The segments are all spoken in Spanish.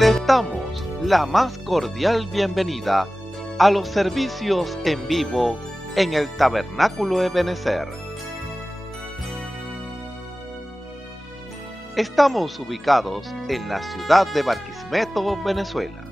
Les damos la más cordial bienvenida a los servicios en vivo en el Tabernáculo Ebenezer. Estamos ubicados en la ciudad de Barquisimeto, Venezuela.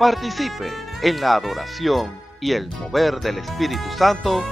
Participe en la adoración y el mover del Espíritu Santo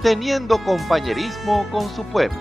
teniendo compañerismo con su pueblo.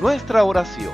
Nuestra oración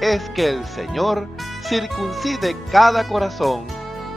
es que el Señor circuncide cada corazón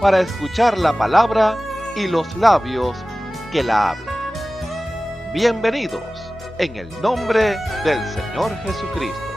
para escuchar la palabra y los labios que la hablan. Bienvenidos en el nombre del Señor Jesucristo.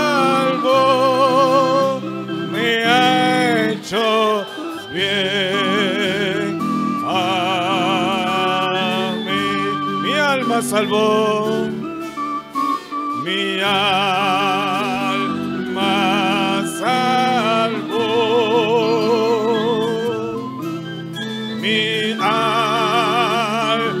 Mi alma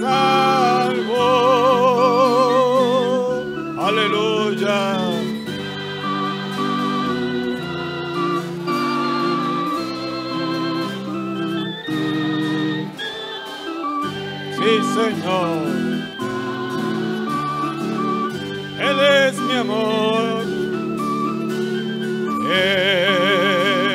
salvó. Aleluya. Sí, Señor.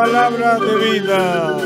palabras de vida.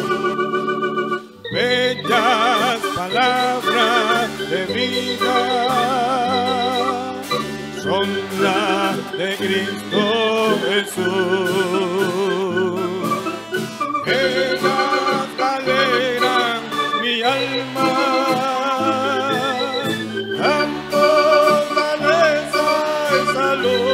Bellas palabras de vida son las de Cristo Jesús.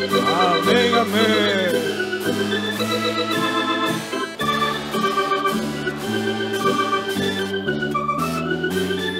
Alégame.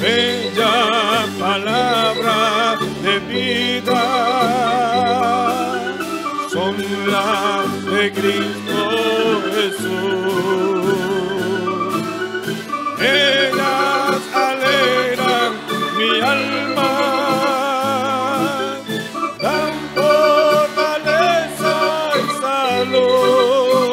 Bella palabra de vida son las de Cristo Jesús.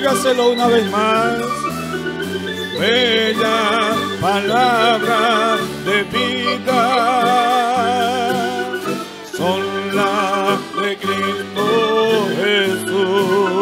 dígaselo una vez más. Bella palabra de vida son las de Cristo Jesús.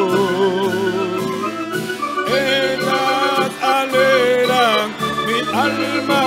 Ellas alegran mi alma.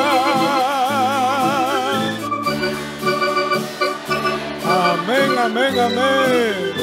Amén, amén, amén.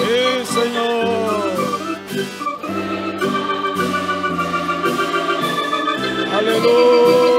Ei, Senhor. Aleluia.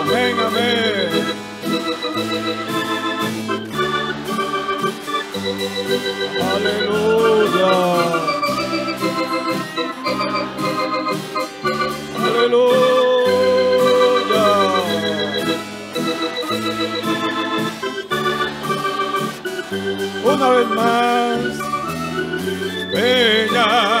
Amém, amém. Aleluia. Una vez más, bella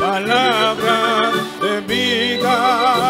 palabra de vida.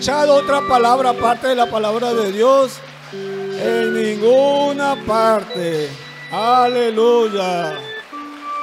escuchado otra palabra aparte de la palabra de Dios en ninguna parte. Aleluya.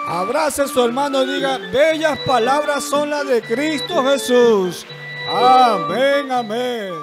Abrace a su hermano y diga, bellas palabras son las de Cristo Jesús. Amén, amén.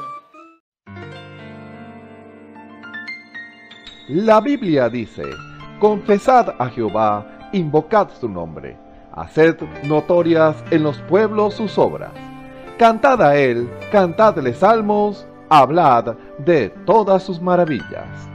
La Biblia dice, confesad a Jehová, invocad su nombre, haced notorias en los pueblos sus obras Cantad a él, cantadle salmos, hablad de todas sus maravillas.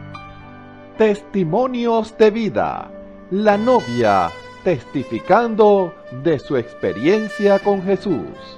Testimonios de vida. La novia testificando de su experiencia con Jesús.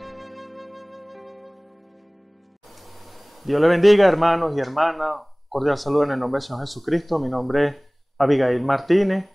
Dios le bendiga, hermanos y hermanas. Cordial saludo en el nombre del Señor Jesucristo. Mi nombre es Abigail Martínez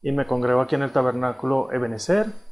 y me congrego aquí en el Tabernáculo Ebenezer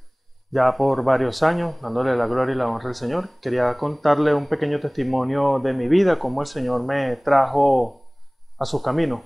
ya por varios años, dándole la gloria y la honra al Señor. Quería contarle un pequeño testimonio de mi vida, cómo el Señor me trajo a sus caminos,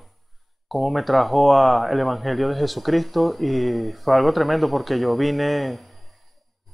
cómo me trajo al Evangelio de Jesucristo y fue algo tremendo porque yo vine,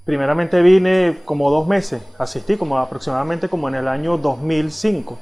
primeramente vine como dos meses, asistí como aproximadamente como en el año 2005.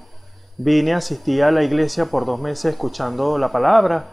Vine, asistí a la iglesia por dos meses escuchando la palabra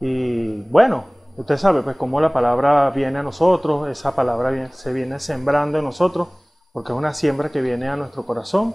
y bueno, Usted sabe, pues, cómo la palabra viene a nosotros, esa palabra se viene sembrando en nosotros, porque es una siembra que viene a nuestro corazón.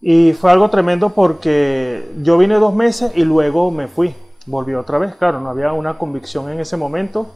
Y fue algo tremendo porque yo vine dos meses y luego me fui. Volví otra vez, claro, no había una convicción en ese momento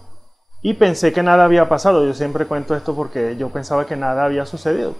y pensé que nada había pasado. Yo siempre cuento esto porque yo pensaba que nada había sucedido.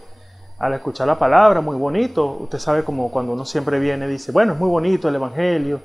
Al escuchar la palabra, muy bonito, usted sabe como cuando uno siempre viene dice, bueno, es muy bonito el Evangelio,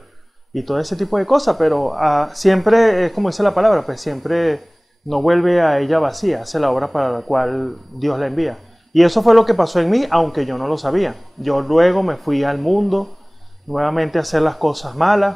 y todo ese tipo de cosas, pero ah, siempre, es como dice la palabra, pues siempre no vuelve a ella vacía, hace la obra para la cual Dios la envía. Y eso fue lo que pasó en mí, aunque yo no lo sabía. Yo luego me fui al mundo, nuevamente a hacer las cosas malas,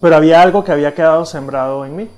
pero había algo que había quedado sembrado en mí.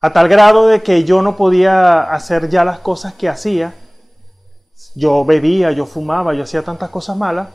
A tal grado de que yo no podía hacer ya las cosas que hacía. Yo bebía, yo fumaba, yo hacía tantas cosas malas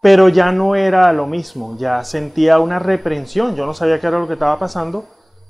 pero ya no era lo mismo, ya sentía una reprensión, yo no sabía qué era lo que estaba pasando,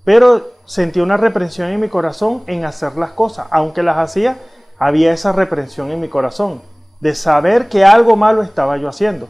pero sentía una reprensión en mi corazón en hacer las cosas, aunque las hacía, había esa reprensión en mi corazón, de saber que algo malo estaba yo haciendo.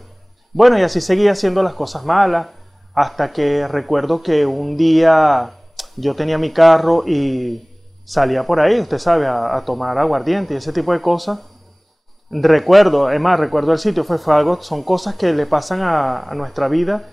Bueno, y así seguía haciendo las cosas malas, hasta que recuerdo que un día yo tenía mi carro y salía por ahí, usted sabe, a, a tomar aguardiente y ese tipo de cosas, recuerdo, es más, recuerdo el sitio, fue, fue son cosas que le pasan a, nuestra vida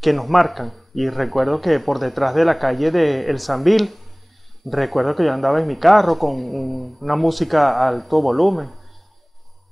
que nos marcan. Y recuerdo que por detrás de la calle de El Sambil, recuerdo que yo andaba en mi carro con una música a alto volumen.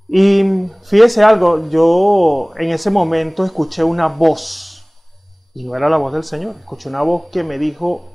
Y fíjese algo, yo en ese momento escuché una voz, y no era la voz del Señor, escuché una voz que me dijo,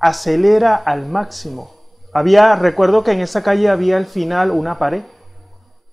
acelera al máximo. Había, recuerdo que en esa calle había al final una pared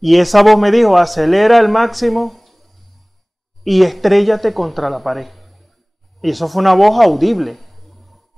y esa voz me dijo, acelera al máximo y estrellate contra la pared. Y eso fue una voz audible.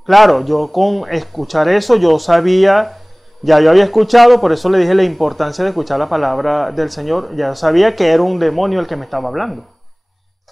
Claro, yo con escuchar eso, yo sabía, ya yo había escuchado, por eso le dije la importancia de escuchar la palabra del Señor, ya sabía que era un demonio el que me estaba hablando.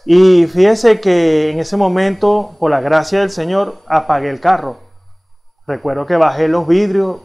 Y fíjese que en ese momento, por la gracia del Señor, apagué el carro. Recuerdo que bajé los vidrios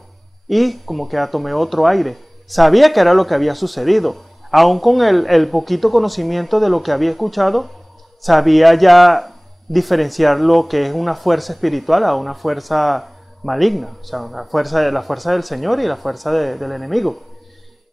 y como que tomé otro aire. Sabía que era lo que había sucedido. Aún con el, poquito conocimiento de lo que había escuchado, sabía ya diferenciar lo que es una fuerza espiritual a una fuerza maligna, o sea, una fuerza la fuerza del Señor y la fuerza del enemigo.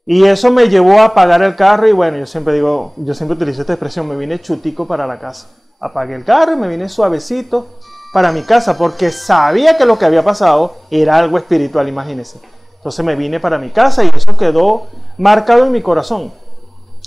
Y eso me llevó a apagar el carro y bueno, yo siempre digo, yo siempre utilizo esta expresión, me vine chutico para la casa. Apagué el carro y me vine suavecito para mi casa porque sabía que lo que había pasado era algo espiritual, imagínense. Entonces me vine para mi casa y eso quedó marcado en mi corazón.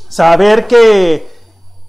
Saber que,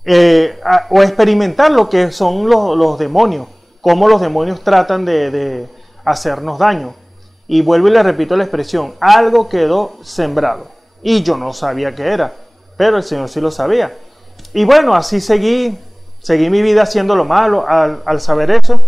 eh, o experimentar lo que son los, demonios, cómo los demonios tratan de, hacernos daño. Y vuelvo y le repito la expresión, algo quedó sembrado. Y yo no sabía qué era, pero el Señor sí lo sabía. Y bueno, así seguí, seguí mi vida haciendo lo malo al, al saber eso.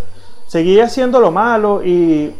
Seguí haciendo lo malo y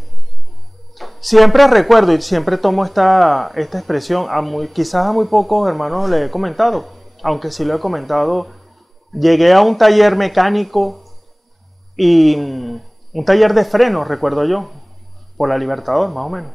Siempre recuerdo y siempre tomo esta, esta expresión, a muy, quizás a muy pocos hermanos le he comentado, aunque sí lo he comentado. Llegué a un taller mecánico y mm, un taller de frenos, recuerdo yo, por la Libertador, más o menos.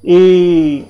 Y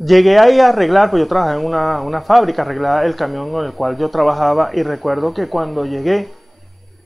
llegué ahí a arreglar, pues yo trabajaba en una, una fábrica, arreglar el camión con el cual yo trabajaba y recuerdo que cuando llegué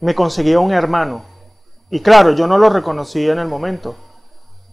me conseguía un hermano. Y claro, yo no lo reconocí en el momento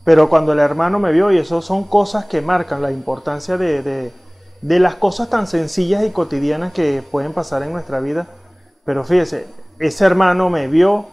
Pero cuando el hermano me vio, y eso son cosas que marcan la importancia de, de, de las cosas tan sencillas y cotidianas que pueden pasar en nuestra vida. Pero fíjese, ese hermano me vio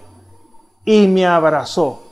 y me abrazó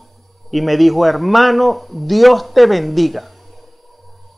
y me dijo, hermano, Dios te bendiga.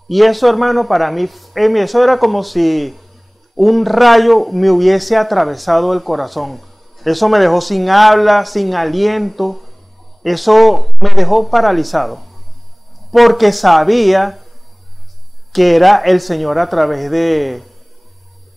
Y eso, hermano, para mí, eso era como si un rayo me hubiese atravesado el corazón. Eso me dejó sin habla, sin aliento. Eso me dejó paralizado. Porque sabía que era el Señor a través de,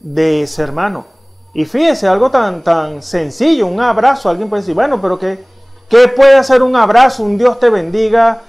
de ese hermano. Y fíjese, algo tan, tan sencillo, un abrazo. Alguien puede decir, bueno, pero ¿qué, ¿qué puede hacer un abrazo? Un Dios te bendiga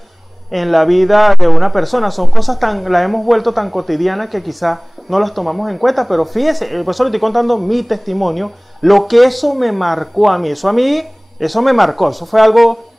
en la vida de una persona. Son cosas tan, las hemos vuelto tan cotidianas que quizás no las tomamos en cuenta, pero fíjese, por eso estoy contando mi testimonio, lo que eso me marcó a mí. Eso a mí, eso me marcó. Eso fue algo,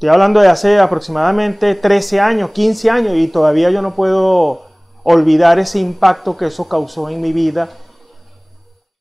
estoy hablando de hace aproximadamente 13 años, 15 años, y todavía yo no puedo olvidar ese impacto que eso causó en mi vida.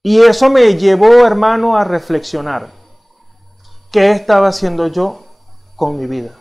Y eso me llevó, hermano, a reflexionar. ¿Qué estaba haciendo yo con mi vida?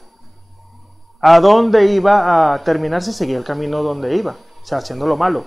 ¿A dónde iba a terminar si seguía el camino donde iba? O sea, haciendo lo malo.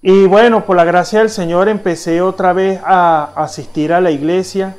Y bueno, por la gracia del Señor empecé otra vez a asistir a la iglesia.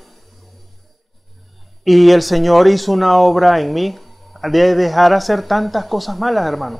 Y el Señor hizo una obra en mí de dejar hacer tantas cosas malas, hermano.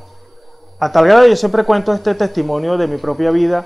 A tal grado yo siempre cuento este testimonio de mi propia vida,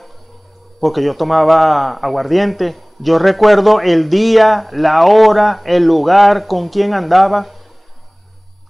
porque yo tomaba aguardiente. Yo recuerdo el día, la hora, el lugar, con quién andaba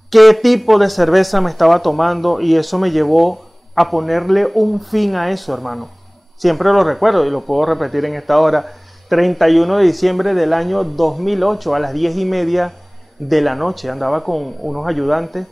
qué tipo de cerveza me estaba tomando y eso me llevó a ponerle un fin a eso, hermano. Siempre lo recuerdo y lo puedo repetir en esta hora. 31 de diciembre del año 2008 a las 10 y media de la noche. Andaba con unos ayudantes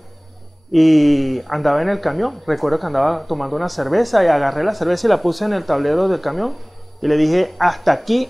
y andaba en el camión. Recuerdo que andaba tomando una cerveza y agarré la cerveza y la puse en el tablero del camión y le dije, hasta aquí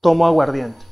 tomo aguardiente.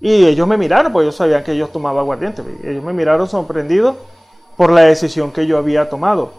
Y ellos me miraron, porque ellos sabían que yo tomaba aguardiente. Ellos me miraron sorprendidos por la decisión que yo había tomado.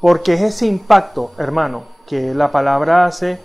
Porque es ese impacto, hermano, que la palabra hace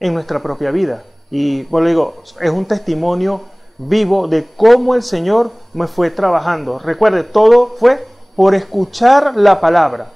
en nuestra propia vida. Y bueno, digo, es un testimonio vivo de cómo el Señor me fue trabajando. Recuerde, todo fue por escuchar la palabra.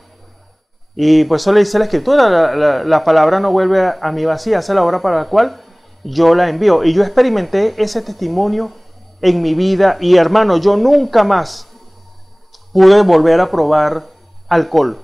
Y por eso le dice la escritura, la, la palabra no vuelve a, mi vacía, hace la obra para la cual yo la envío. Y yo experimenté ese testimonio en mi vida y hermano, yo nunca más pude volver a probar alcohol.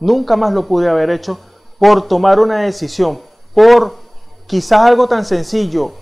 Nunca más lo pude haber hecho por tomar una decisión, por quizás algo tan sencillo,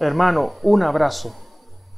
hermano, un abrazo.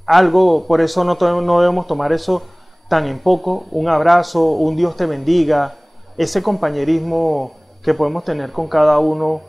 Algo, por eso no, no debemos tomar eso tan en poco, un abrazo, un Dios te bendiga, ese compañerismo que podemos tener con cada uno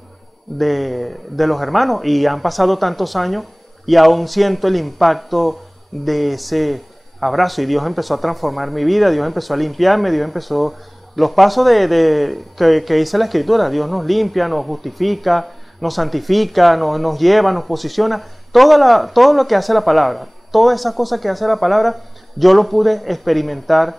de, los hermanos. Y han pasado tantos años y aún siento el impacto de ese abrazo. Y Dios empezó a transformar mi vida, Dios empezó a limpiarme, Dios empezó los pasos de, que, que, dice la escritura, Dios nos limpia, nos justifica, nos santifica, nos, nos lleva, nos posiciona, todo, la, todo lo que hace la palabra, todas esas cosas que hace la palabra, yo lo pude experimentar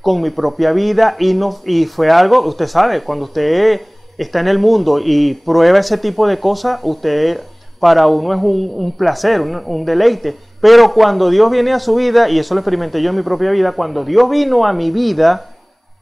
con mi propia vida y, no, y fue algo, usted sabe, cuando usted está en el mundo y prueba ese tipo de cosas, usted para uno es un, placer, un, deleite. Pero cuando Dios viene a su vida, y eso lo experimenté yo en mi propia vida, cuando Dios vino a mi vida,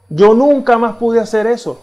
yo nunca más pude hacer eso.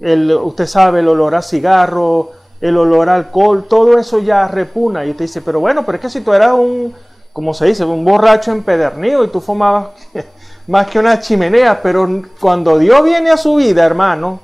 El, usted sabe, el olor a cigarro, el olor a alcohol, todo eso ya repuna. Y usted dice, pero bueno, pero es que si tú eras un, como se dice, un borracho empedernido y tú fumabas más que una chimenea, pero cuando Dios viene a su vida, hermano,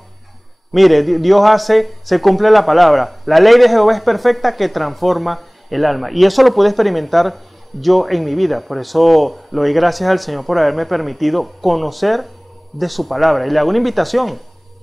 Mire, Dios hace, se cumple la palabra. La ley de Jehová es perfecta que transforma el alma. Y eso lo pude experimentar yo en mi vida. Por eso le doy gracias al Señor por haberme permitido conocer de su palabra. Y le hago una invitación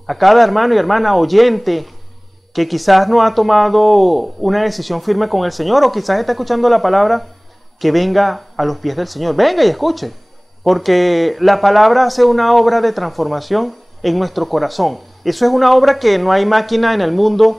a cada hermano y hermana oyente que quizás no ha tomado una decisión firme con el Señor o quizás está escuchando la palabra, que venga a los pies del Señor. Venga y escuche. Porque la palabra hace una obra de transformación en nuestro corazón. Eso es una obra que no hay máquina en el mundo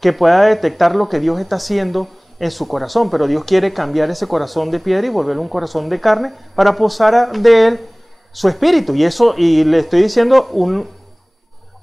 que pueda detectar lo que Dios está haciendo en su corazón, pero Dios quiere cambiar ese corazón de piedra y volverlo un corazón de carne para posar de él su espíritu. Y eso, y le estoy diciendo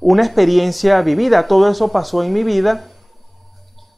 una experiencia vivida, todo eso pasó en mi vida,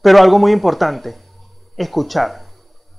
pero algo muy importante, escuchar.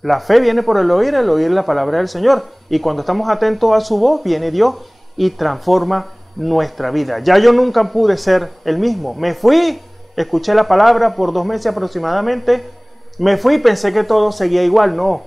La fe viene por el oír, el oír la palabra del Señor. Y cuando estamos atentos a su voz, viene Dios y transforma nuestra vida. Ya yo nunca pude ser el mismo. Me fui, escuché la palabra por dos meses aproximadamente, me fui y pensé que todo seguía igual. No,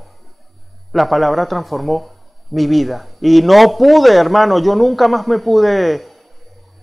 la palabra transformó mi vida. Y no pude, hermano, yo nunca más me pude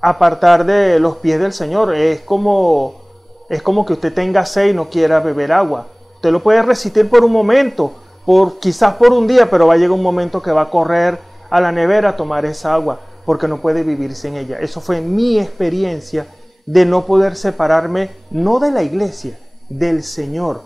apartar de los pies del Señor. Es como, es como que usted tenga sed y no quiera beber agua. Usted lo puede resistir por un momento, por, quizás por un día, pero va a llegar un momento que va a correr a la nevera a tomar esa agua, porque no puede vivir sin ella. Eso fue mi experiencia de no poder separarme, no de la iglesia, del Señor,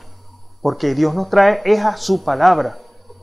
porque Dios nos trae es a su palabra.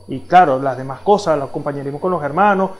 Y claro, las demás cosas, los compañerismo con los hermanos,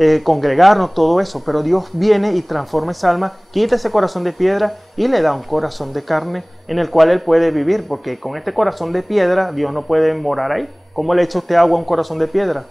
eh, congregarnos, todo eso. Pero Dios viene y transforma esa alma, quita ese corazón de piedra y le da un corazón de carne en el cual Él puede vivir. Porque con este corazón de piedra Dios no puede morar ahí. ¿Cómo le echa usted agua a un corazón de piedra?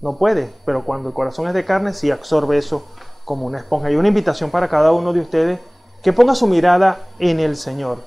No puede. Pero cuando el corazón es de carne, sí absorbe eso como una esponja. Y una invitación para cada uno de ustedes que ponga su mirada en el Señor.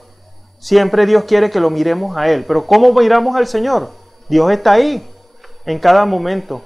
Siempre Dios quiere que lo miremos a Él. Pero ¿cómo miramos al Señor? Dios está ahí en cada momento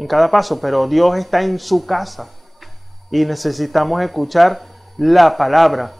en cada paso, pero Dios está en su casa y necesitamos escuchar la palabra.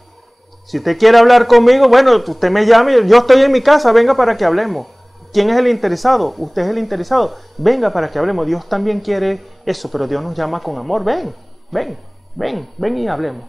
Si usted quiere hablar conmigo, bueno, usted me llame, yo estoy en mi casa, venga para que hablemos. ¿Quién es el interesado? Usted es el interesado. Venga para que hablemos. Dios también quiere eso, pero Dios nos llama con amor. Ven, ven, ven, ven y hablemos.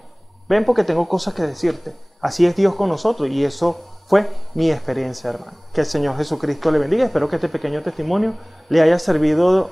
Ven porque tengo cosas que decirte. Así es Dios con nosotros y eso fue mi experiencia, hermano. Que el Señor Jesucristo le bendiga. Espero que este pequeño testimonio le haya servido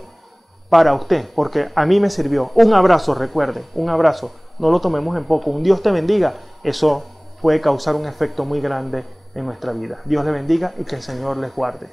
para usted, porque a mí me sirvió. Un abrazo, recuerde, un abrazo. No lo tomemos en poco. Un Dios te bendiga. Eso puede causar un efecto muy grande en nuestra vida. Dios le bendiga y que el Señor les guarde.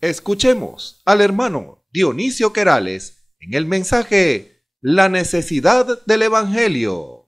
Escuchemos al hermano Dionisio Querales en el mensaje La necesidad del Evangelio.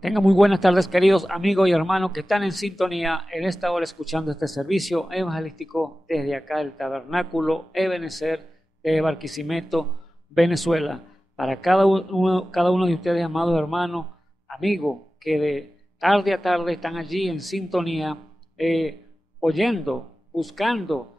Tengan muy buenas tardes, queridos amigos y hermanos que están en sintonía en esta hora escuchando este servicio evangelístico desde acá el Tabernáculo Ebenecer de Barquisimeto, Venezuela. Para cada uno, cada uno de ustedes, amados hermanos, amigos, que de tarde a tarde están allí en sintonía, eh, oyendo, buscando,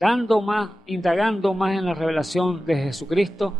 dando más, indagando más en la revelación de Jesucristo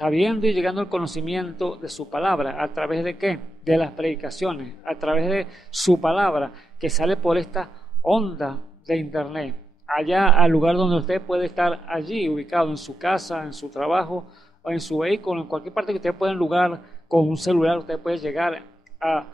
sabiendo y llegando al conocimiento de su palabra. ¿A través de qué? De las predicaciones, a través de su palabra que sale por esta onda de internet. Allá al lugar donde usted puede estar allí, ubicado en su casa, en su trabajo o en su vehículo, en cualquier parte que usted pueda lugar con un celular, usted puede llegar a,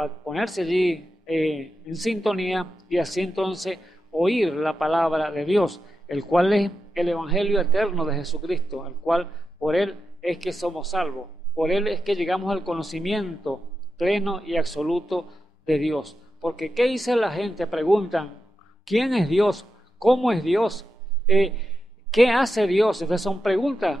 ponerse allí eh, en sintonía y así entonces oír la palabra de Dios, el cual es el Evangelio eterno de Jesucristo, el cual por Él es que somos salvos. Por Él es que llegamos al conocimiento pleno y absoluto de Dios. Porque ¿qué dice la gente? Preguntan, ¿quién es Dios? ¿Cómo es Dios? Eh, ¿Qué hace Dios? Estas son preguntas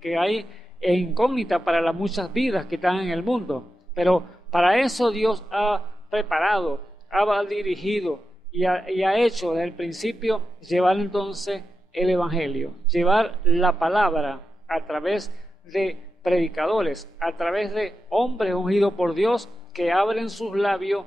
que hay e incógnita para las muchas vidas que están en el mundo. Pero para eso Dios ha preparado, ha dirigido y y ha hecho desde el principio llevar entonces el Evangelio, llevar la palabra a través de predicadores, a través de hombres ungidos por Dios que abren sus labios,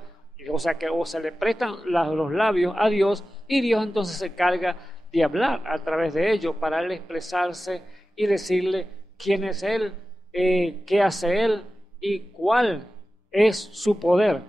o sea, que o se le prestan los labios a Dios y Dios entonces se carga de hablar a través de ellos para expresarse y decirle quién es Él, eh, qué hace Él y cuál es su poder.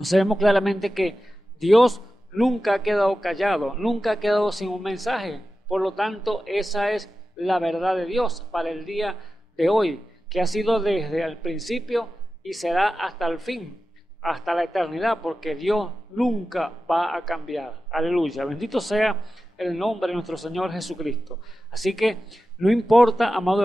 Sabemos claramente que Dios nunca ha quedado callado, nunca ha quedado sin un mensaje. Por lo tanto, esa es la verdad de Dios para el día de hoy, que ha sido desde el principio y será hasta el fin, hasta la eternidad, porque Dios nunca va a cambiar. Aleluya. Bendito sea el nombre de nuestro Señor Jesucristo. Así que no importa, amado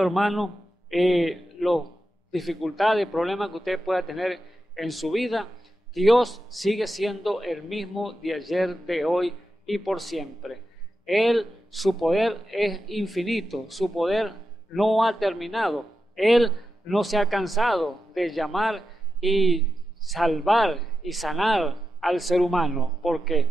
hermano, eh, las dificultades, problemas que usted pueda tener en su vida, Dios sigue siendo el mismo de ayer, de hoy y por siempre. Él su poder es infinito, su poder no ha terminado. Él no se ha cansado de llamar y salvar y sanar al ser humano, porque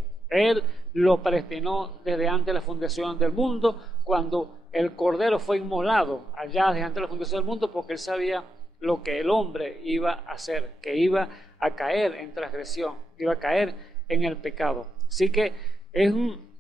Él lo predestinó desde antes de la fundación del mundo, cuando el Cordero fue inmolado allá desde antes de la fundación del mundo, porque Él sabía lo que el hombre iba a hacer, que iba a caer en transgresión, iba a caer en el pecado. Así que es un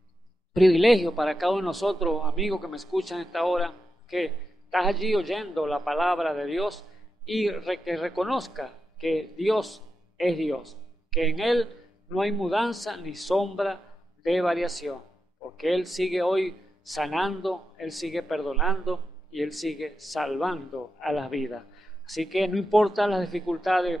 privilegio para cada uno de nosotros, amigos que me escuchan esta hora, que estás allí oyendo la palabra de Dios y que reconozca que Dios es Dios, que en Él no hay mudanza ni sombra de variación, porque Él sigue hoy sanando, Él sigue perdonando y Él sigue salvando a las vidas. Así que no importa las dificultades,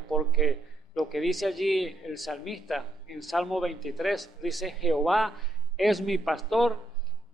porque lo que dice allí el salmista en Salmo 23, dice, Jehová es mi pastor,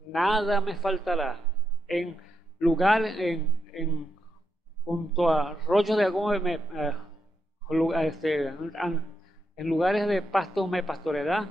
nada me faltará. En lugar, en, en junto a rollos de agua, eh, este, en lugares de pasto me pastoreará,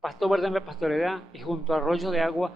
pasto verde me pastoreará, y junto a rollos de agua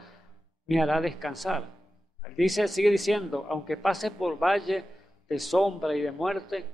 me hará descansar. Dice, sigue diciendo, aunque pase por valle de sombra y de muerte,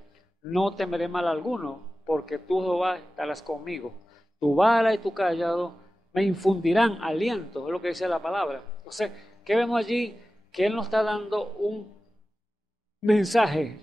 no temeré mal alguno, porque tú, Jehová, estarás conmigo. Tu vara y tu callado me infundirán aliento, es lo que dice la palabra. Entonces, ¿qué vemos allí? Que Él nos está dando un mensaje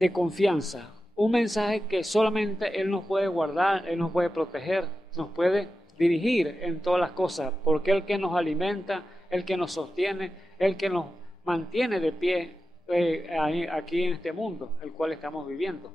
de confianza, un mensaje que solamente Él nos puede guardar, Él nos puede proteger, nos puede dirigir en todas las cosas, porque el que nos alimenta, el que nos sostiene, el que nos mantiene de pie eh, aquí en este mundo, el cual estamos viviendo.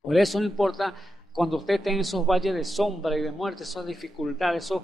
Por eso no importa cuando usted esté en esos valles de sombra y de muerte, esas dificultades, esos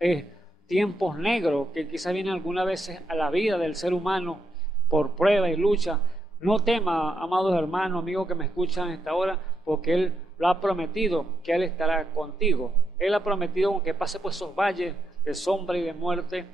eh, tiempos negros que quizás vienen algunas veces a la vida del ser humano por prueba y lucha, no tema, amados hermanos, amigos que me escuchan a esta hora, porque Él lo ha prometido que Él estará contigo. Él ha prometido que pase por esos valles de sombra y de muerte,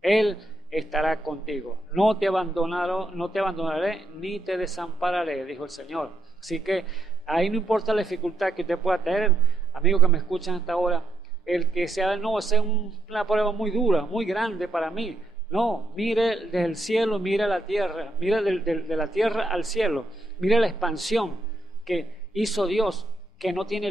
Él estará contigo. No te abandonaré, no te abandonaré ni te desampararé, dijo el Señor. Así que ahí no importa la dificultad que usted pueda tener, amigos que me escuchan hasta ahora, el que sea, no, sea una prueba muy dura, muy grande para mí. No, mire desde el cielo, mire la tierra, mire de, la tierra al cielo, mire la expansión que hizo Dios, que no tiene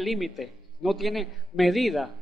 límite, no tiene medida.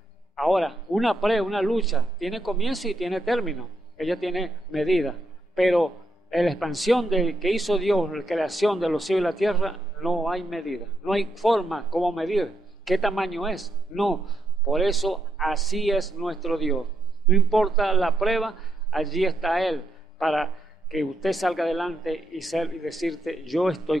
Ahora, una prueba, una lucha, tiene comienzo y tiene término ella tiene medida, pero la expansión de, que hizo Dios, la creación de los cielos y la tierra, no hay medida, no hay forma como medir qué tamaño es, no, por eso así es nuestro Dios. No importa la prueba, allí está Él para que usted salga adelante y, ser, y decirte, yo estoy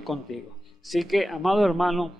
contigo. Así que, amado hermano,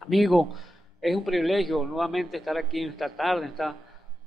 amigo, es un privilegio nuevamente estar aquí en esta tarde, estar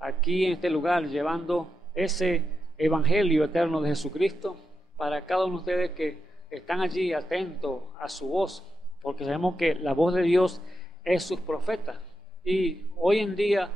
aquí en este lugar llevando ese Evangelio eterno de Jesucristo para cada uno de ustedes que están allí atentos a su voz, porque sabemos que la voz de Dios es sus profetas. Y hoy en día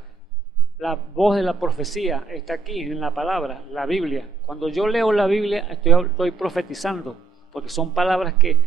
la voz de la profecía está aquí en la palabra, la Biblia. Cuando yo leo la Biblia estoy, estoy profetizando, porque son palabras que,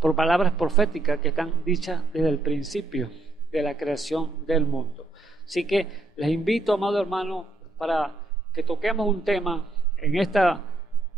por palabras proféticas que están dichas desde el principio de la creación del mundo. Así que les invito, amado hermano, para que toquemos un tema en esta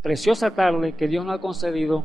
preciosa tarde que Dios nos ha concedido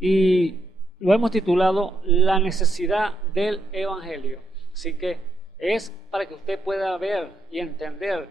y lo hemos titulado La necesidad del Evangelio. Así que es para que usted pueda ver y entender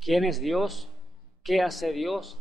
quién es Dios, qué hace Dios,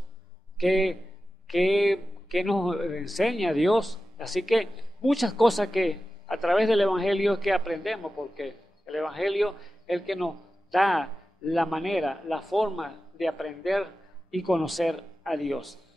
qué, qué, nos enseña Dios. Así que muchas cosas que a través del Evangelio que aprendemos, porque el Evangelio es el que nos da la manera, la forma de aprender y conocer a Dios.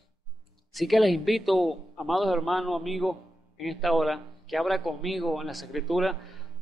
Así que les invito, amados hermanos, amigos, en esta hora, que abra conmigo en las escrituras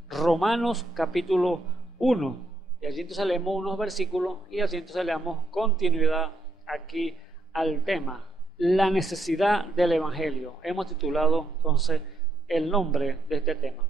Romanos capítulo 1. Y allí entonces leemos unos versículos y allí entonces le damos continuidad aquí al tema, la necesidad del Evangelio. Hemos titulado entonces el nombre de este tema.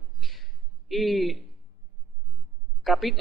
Y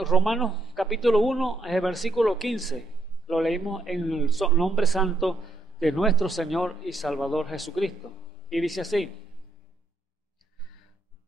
Romanos capítulo 1, el versículo 15 lo leímos en el nombre santo de nuestro Señor y Salvador Jesucristo. Y dice así,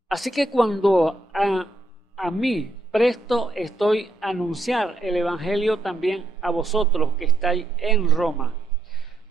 así que cuando a, a mí presto estoy a anunciar el Evangelio también a vosotros que estáis en Roma,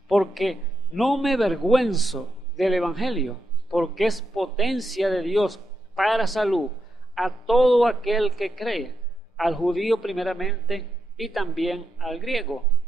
porque no me vergüenzo del Evangelio, porque es potencia de Dios para salud a todo aquel que cree, al judío primeramente y también al griego,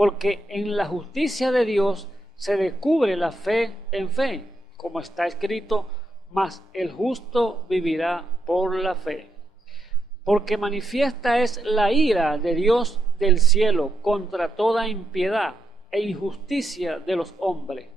porque en la justicia de Dios se descubre la fe en fe, como está escrito, mas el justo vivirá por la fe. Porque manifiesta es la ira de Dios del cielo contra toda impiedad e injusticia de los hombres,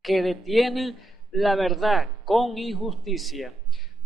que detienen la verdad con injusticia,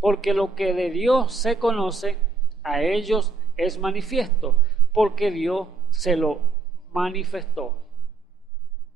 porque lo que de Dios se conoce, a ellos es manifiesto, porque Dios se lo manifestó.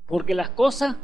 Porque las cosas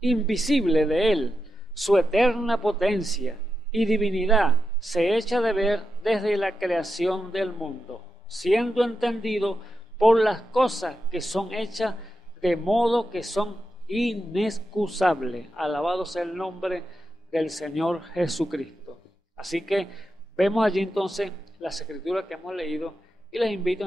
invisibles de Él, su eterna potencia y divinidad, se echa de ver desde la creación del mundo, siendo entendido por las cosas que son hechas de modo que son inexcusables. Alabado sea el nombre del Señor Jesucristo. Así que vemos allí entonces las escrituras que hemos leído y les invito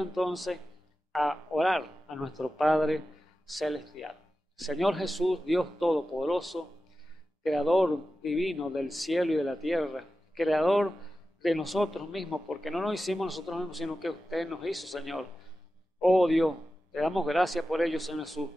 entonces a orar a nuestro Padre Celestial. Señor Jesús, Dios Todopoderoso, Creador divino del cielo y de la tierra, Creador de nosotros mismos, porque no nos hicimos nosotros mismos, sino que usted nos hizo, Señor. Oh Dios, te damos gracias por ello, Señor Jesús,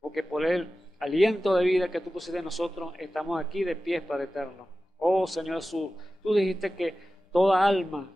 porque por el aliento de vida que tú pusiste en nosotros, estamos aquí de pie para eterno. Oh Señor Jesús, tú dijiste que toda alma,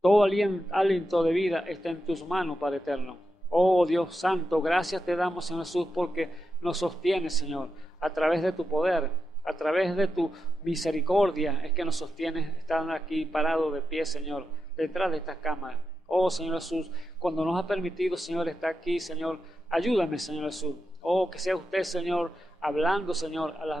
todo aliento de vida está en tus manos, para eterno. Oh Dios Santo, gracias te damos, Señor Jesús, porque nos sostienes, Señor, a través de tu poder, a través de tu misericordia es que nos sostienes, están aquí parados de pie, Señor, detrás de estas cámaras. Oh Señor Jesús, cuando nos ha permitido, Señor, estar aquí, Señor, ayúdame, Señor Jesús. Oh, que sea usted, Señor, hablando, Señor, a la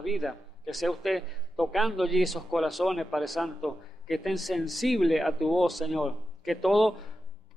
vida, que sea usted tocando allí esos corazones, Padre Santo, que estén sensibles a tu voz, Señor, que todo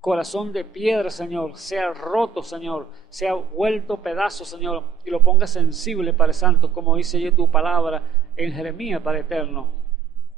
corazón de piedra, Señor, sea roto, Señor, sea vuelto pedazo, Señor, y lo ponga sensible, Padre Santo, como dice allí tu palabra en Jeremías, Padre Eterno,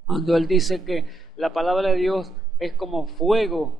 cuando Él dice que la palabra de Dios es como fuego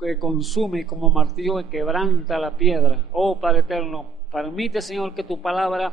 que consume y como martillo que quebranta la piedra. Oh, Padre Eterno, permite, Señor, que tu palabra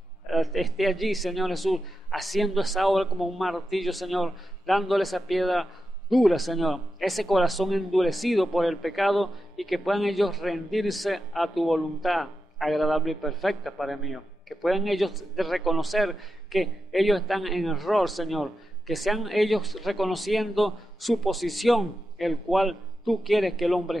eh, esté allí, Señor Jesús, haciendo esa obra como un martillo, Señor, dándole esa piedra dura, Señor, ese corazón endurecido por el pecado y que puedan ellos rendirse a tu voluntad agradable y perfecta, para mí. Que puedan ellos reconocer que ellos están en error, Señor. Que sean ellos reconociendo su posición, el cual tú quieres que el hombre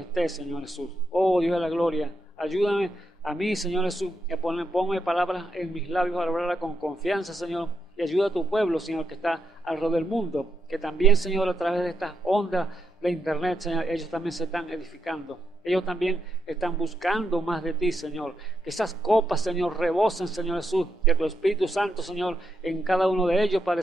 esté, Señor Jesús. Oh Dios de la gloria, ayúdame a mí, Señor Jesús, y ponme palabras en mis labios para hablarla con confianza, Señor y ayuda a tu pueblo, Señor, que está alrededor del mundo. Que también, Señor, a través de estas ondas de Internet, Señor, ellos también se están edificando. Ellos también están buscando más de ti, Señor. Que esas copas, Señor, rebosen, Señor Jesús, que tu Espíritu Santo, Señor, en cada uno de ellos, Padre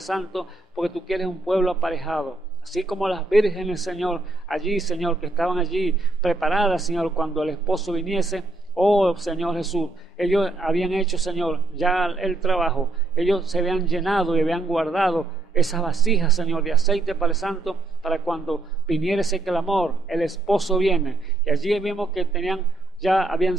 Santo, porque tú quieres un pueblo aparejado. Así como las vírgenes, Señor, allí, Señor, que estaban allí preparadas, Señor, cuando el esposo viniese Oh Señor Jesús, ellos habían hecho, Señor, ya el trabajo. Ellos se habían llenado y habían guardado esas vasijas, Señor, de aceite para el santo, para cuando viniera ese clamor, el esposo viene. Y allí vimos que tenían, ya habían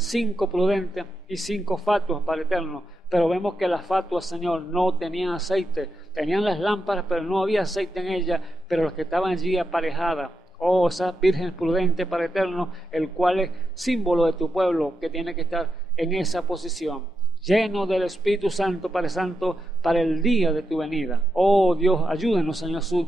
cinco prudentes y cinco fatuas para el eterno. Pero vemos que las fatuas, Señor, no tenían aceite. Tenían las lámparas, pero no había aceite en ellas. Pero las que estaban allí aparejadas oh Virgen prudente para eterno, el cual es símbolo de tu pueblo que tiene que estar en esa posición, lleno del Espíritu Santo, Padre Santo, para el día de tu venida. Oh Dios, ayúdenos, Señor Jesús,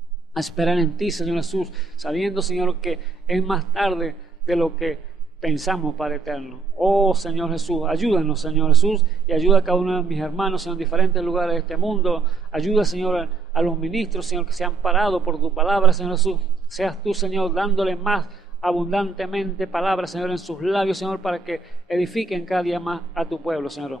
a esperar en ti, Señor Jesús, sabiendo, Señor, que es más tarde de lo que pensamos, Padre eterno. Oh Señor Jesús, ayúdanos, Señor Jesús, y ayuda a cada uno de mis hermanos en diferentes lugares de este mundo. Ayuda, Señor, a los ministros, Señor, que se han parado por tu palabra, Señor Jesús. Seas tú, Señor, dándole más abundantemente palabras, Señor, en sus labios, Señor, para que edifiquen cada día más a tu pueblo, Señor.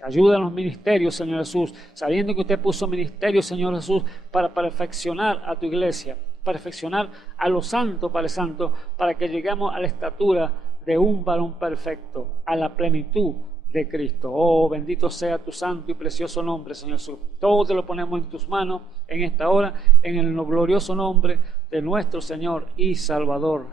Ayuda a los ministerios, Señor Jesús, sabiendo que usted puso ministerios, Señor Jesús, para perfeccionar a tu iglesia, perfeccionar a los santos, Padre Santo, para que lleguemos a la estatura de un varón perfecto, a la plenitud de Cristo. Oh, bendito sea tu santo y precioso nombre, Señor Jesús. Todo te lo ponemos en tus manos en esta hora, en el glorioso nombre de nuestro Señor y Salvador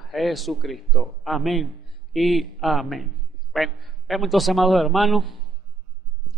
Jesucristo. Amén y amén. Bueno, vemos entonces, amados hermanos,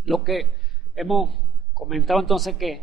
lo que hemos comentado entonces que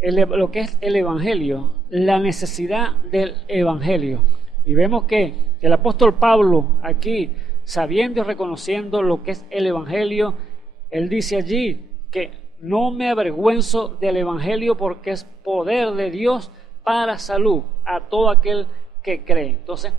lo que es el Evangelio, la necesidad del Evangelio. Y vemos que el apóstol Pablo aquí, sabiendo y reconociendo lo que es el Evangelio, él dice allí que no me avergüenzo del Evangelio porque es poder de Dios para salud a todo aquel que cree. Entonces,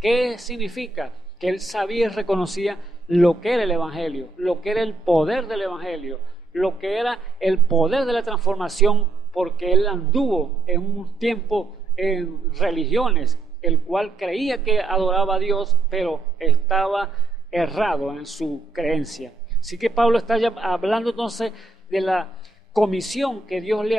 ¿qué significa que él sabía y reconocía lo que era el Evangelio, lo que era el poder del Evangelio, lo que era el poder de la transformación, porque él anduvo en un tiempo en religiones, el cual creía que adoraba a Dios, pero estaba errado en su creencia. Así que Pablo está ya hablando entonces de la comisión que Dios le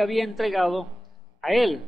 había entregado a él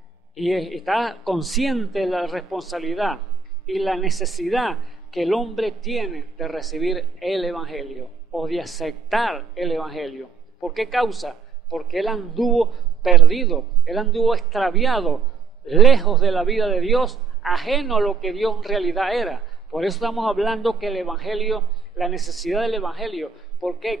y está consciente de la responsabilidad y la necesidad que el hombre tiene de recibir el Evangelio o de aceptar el Evangelio. ¿Por qué causa? Porque él anduvo perdido, él anduvo extraviado, lejos de la vida de Dios, ajeno a lo que Dios en realidad era. Por eso estamos hablando que el Evangelio, la necesidad del Evangelio, ¿por qué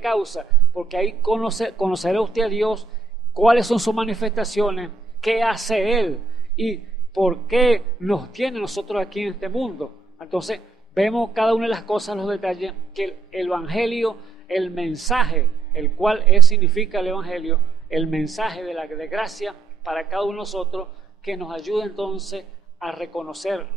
causa? Porque ahí conoce, conocerá usted a Dios, cuáles son sus manifestaciones, qué hace Él y por qué nos tiene nosotros aquí en este mundo. Entonces, vemos cada una de las cosas, los detalles, que el Evangelio, el mensaje, el cual es, significa el Evangelio, el mensaje de la gracia para cada uno de nosotros, que nos ayuda entonces a reconocer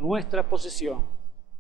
nuestra posición.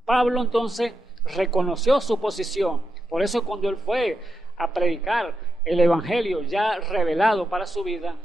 Pablo entonces reconoció su posición, por eso cuando él fue a predicar el Evangelio ya revelado para su vida,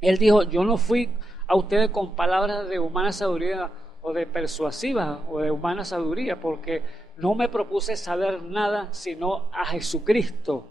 él dijo, yo no fui a ustedes con palabras de humana sabiduría o de persuasiva o de humana sabiduría, porque no me propuse saber nada sino a Jesucristo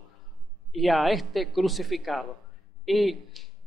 y a este crucificado. Y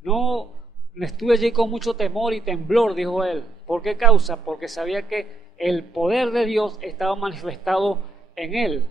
no estuve allí con mucho temor y temblor, dijo él. ¿Por qué causa? Porque sabía que el poder de Dios estaba manifestado en él.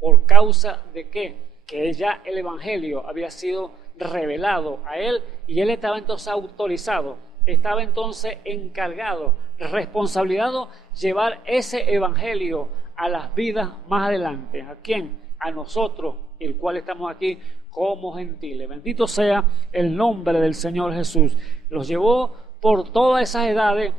¿Por causa de qué? Que ya el Evangelio había sido revelado a él y él estaba entonces autorizado, estaba entonces encargado responsabilidad llevar ese evangelio a las vidas más adelante. ¿A quién? A nosotros, el cual estamos aquí como gentiles. Bendito sea el nombre del Señor Jesús. Los llevó por todas esas edades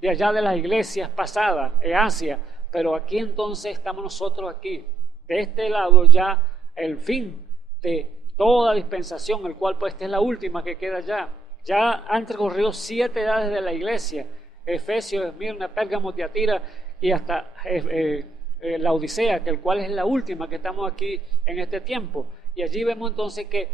de allá de las iglesias pasadas, en Asia, pero aquí entonces estamos nosotros aquí, de este lado ya el fin de toda dispensación, el cual pues esta es la última que queda ya. Ya han recorrido siete edades de la iglesia Efesios, Esmirna, Pérgamo, Tiatira y hasta eh, eh, eh, la Odisea, que el cual es la última que estamos aquí en este tiempo. Y allí vemos entonces que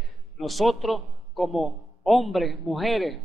nosotros como hombres, mujeres,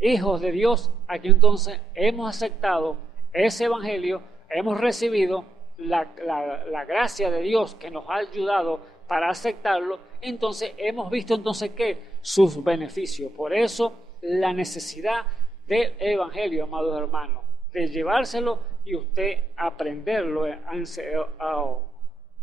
hijos de Dios, aquí entonces hemos aceptado ese evangelio, hemos recibido la, la, gracia de Dios que nos ha ayudado para aceptarlo, entonces hemos visto entonces que sus beneficios. Por eso la necesidad del Evangelio, amados hermanos, de llevárselo y usted aprenderlo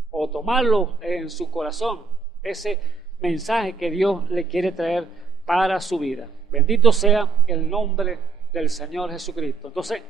o tomarlo en su corazón, ese mensaje que Dios le quiere traer para su vida. Bendito sea el nombre del Señor Jesucristo. Entonces,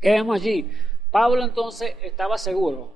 ¿qué vemos allí? Pablo entonces estaba seguro.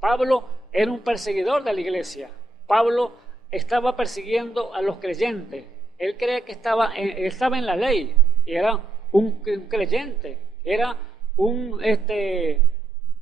Pablo era un perseguidor de la iglesia. Pablo estaba persiguiendo a los creyentes. Él cree que estaba estaba en la ley era un, creyente, era un, este,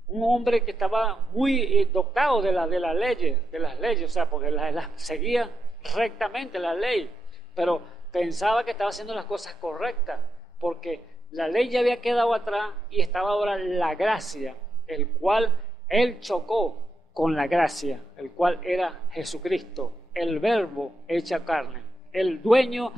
un hombre que estaba muy eh, dotado de, la, de las leyes, de las leyes, o sea, porque las seguía rectamente la ley, pero pensaba que estaba haciendo las cosas correctas, porque la ley ya había quedado atrás y estaba ahora la gracia, el cual él chocó con la gracia, el cual era Jesucristo, el verbo hecha carne, el dueño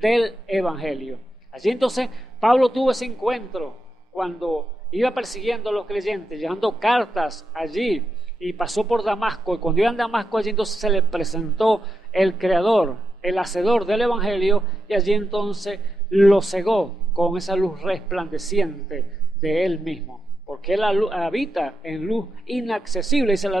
del Evangelio. Allí entonces Pablo tuvo ese encuentro cuando iba persiguiendo a los creyentes, llevando cartas allí y pasó por Damasco. Y cuando iba a Damasco, allí entonces se le presentó el creador, el hacedor del Evangelio, y allí entonces lo cegó con esa luz resplandeciente de él mismo. Porque él habita en luz inaccesible, dice la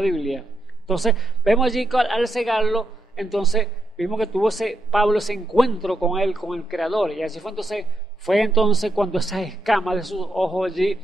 Biblia. Entonces, vemos allí al cegarlo, entonces vimos que tuvo ese Pablo ese encuentro con él, con el Creador. Y así fue entonces, fue entonces cuando esas escamas de sus ojos allí,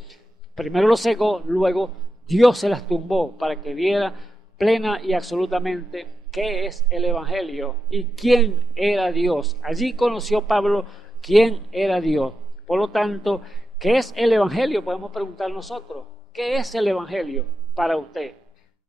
primero lo secó, luego Dios se las tumbó para que viera plena y absolutamente qué es el Evangelio y quién era Dios. Allí conoció Pablo quién era Dios. Por lo tanto, ¿qué es el Evangelio? Podemos preguntar nosotros. ¿Qué es el Evangelio para usted?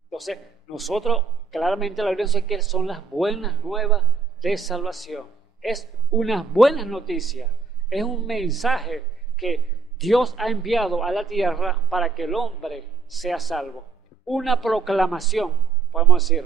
Entonces, nosotros claramente la Biblia dice que son las buenas nuevas de salvación. Es una buena noticia, es un mensaje que Dios ha enviado a la tierra para que el hombre sea salvo. una proclamación, podemos decir,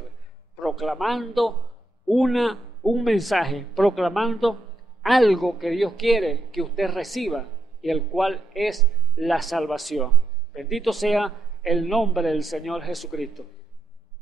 proclamando una, un mensaje, proclamando algo que Dios quiere que usted reciba y el cual es la salvación. Bendito sea el nombre del Señor Jesucristo.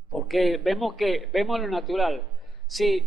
Porque vemos que vemos lo natural. Si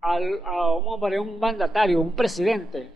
a un hombre, un mandatario, un presidente,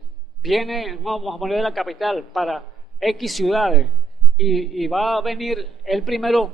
viene, vamos a poner de la capital para X ciudades y, va a venir el primero,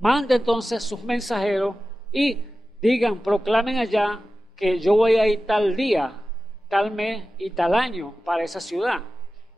manda entonces sus mensajeros y digan, proclamen allá que yo voy a ir tal día, tal mes y tal año para esa ciudad.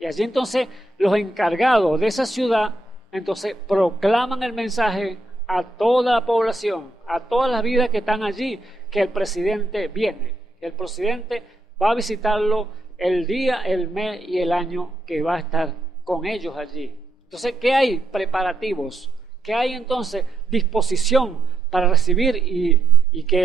Y allí entonces los encargados de esa ciudad, entonces proclaman el mensaje a toda la población, a todas las vidas que están allí, que el presidente viene. El presidente va a visitarlo el día, el mes y el año que va a estar con ellos allí. Entonces, ¿qué hay? Preparativos. ¿Qué hay entonces? Disposición para recibir y, que,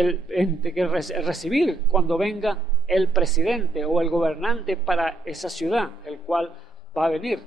el, que recibir cuando venga el presidente o el gobernante para esa ciudad, el cual va a venir.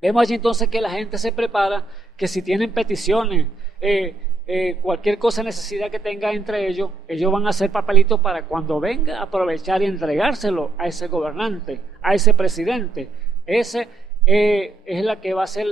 Vemos allí entonces que la gente se prepara, que si tienen peticiones, eh, eh, cualquier cosa, necesidad que tenga entre ellos, ellos van a hacer papelitos para cuando venga aprovechar y entregárselo a ese gobernante, a ese presidente. Ese eh, es la que va a ser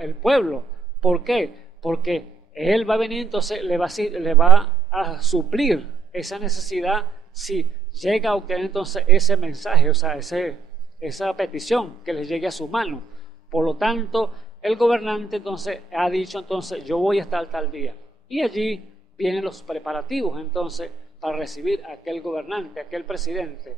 el pueblo. ¿Por qué? Porque él va a venir, entonces le va, le va a suplir esa necesidad si llega a obtener entonces ese mensaje, o sea, ese, esa petición que le llegue a su mano. Por lo tanto, el gobernante entonces ha dicho entonces yo voy a estar tal día. Y allí vienen los preparativos entonces para recibir a aquel gobernante, a aquel presidente.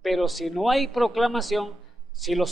Pero si no hay proclamación, si lo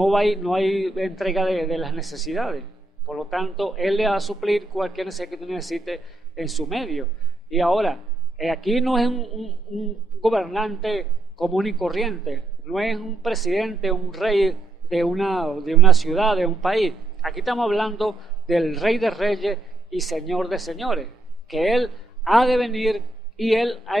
hay, no hay entrega de, las necesidades. Por lo tanto, él le va a suplir cualquier necesidad que tú necesites en su medio. Y ahora, eh, aquí no es un, un, gobernante común y corriente, no es un presidente, un rey de una, de una ciudad, de un país. Aquí estamos hablando del rey de reyes y señor de señores, que él ha de venir y él ha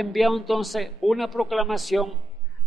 enviado entonces una proclamación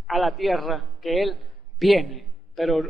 a la tierra que él viene. Pero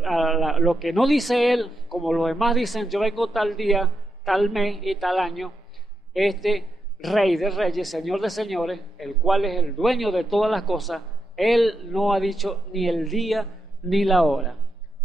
lo que no dice él, como los demás dicen, yo vengo tal día, tal mes y tal año, este rey de reyes, señor de señores, el cual es el dueño de todas las cosas, él no ha dicho ni el día ni la hora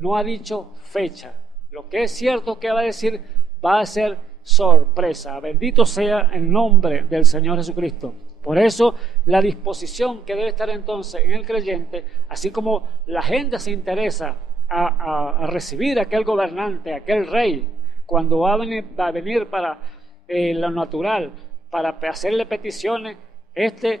no ha dicho fecha. Lo que es cierto que va a decir va a ser sorpresa. Bendito sea el nombre del Señor Jesucristo. Por eso la disposición que debe estar entonces en el creyente, así como la gente se interesa a, recibir a aquel gobernante, aquel rey, cuando va a venir, va a venir para eh, lo natural, para hacerle peticiones, este,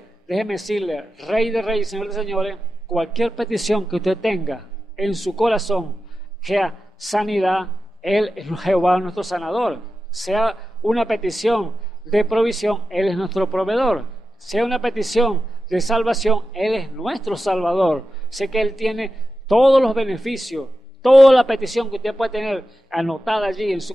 déjeme decirle, rey de reyes, señor de señores, cualquier petición que usted tenga, en su corazón, sea sanidad, Él es Jehová nuestro sanador. Sea una petición de provisión, Él es nuestro proveedor. Sea una petición de salvación, Él es nuestro salvador. Sé que Él tiene todos los beneficios, toda la petición que usted puede tener anotada allí en su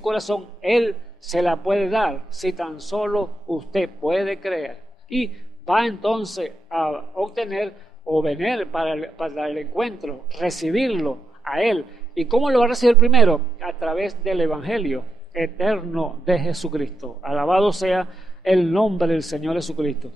corazón, Él se la puede dar si tan solo usted puede creer. Y va entonces a obtener o venir para el, para el encuentro, recibirlo a Él. ¿Y cómo lo va a recibir primero? A través del Evangelio eterno de Jesucristo. Alabado sea el nombre del Señor Jesucristo.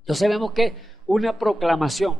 Entonces vemos que una proclamación,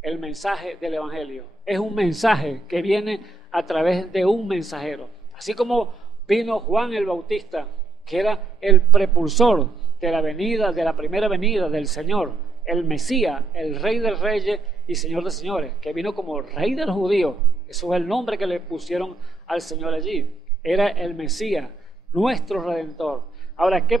el mensaje del Evangelio, es un mensaje que viene a través de un mensajero. Así como vino Juan el Bautista, que era el prepulsor de la venida, de la primera venida del Señor el Mesías, el Rey del Reyes y Señor de Señores, que vino como Rey de los judíos. Eso es el nombre que le pusieron al Señor allí. Era el Mesías, nuestro Redentor. Ahora, ¿qué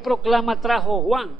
proclama trajo Juan?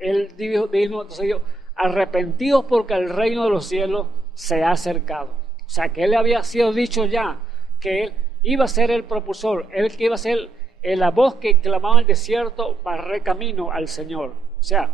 Él dijo, entonces dijo, arrepentidos porque el reino de los cielos se ha acercado. O sea, que él había sido dicho ya que él iba a ser el propulsor, él que iba a ser la voz que clamaba el desierto para camino al Señor. O sea,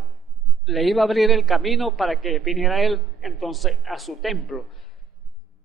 le iba a abrir el camino para que viniera él entonces a su templo.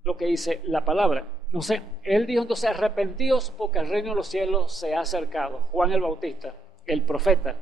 Lo que dice la palabra. No sé, él dijo entonces arrepentidos porque el reino de los cielos se ha acercado. Juan el Bautista, el profeta.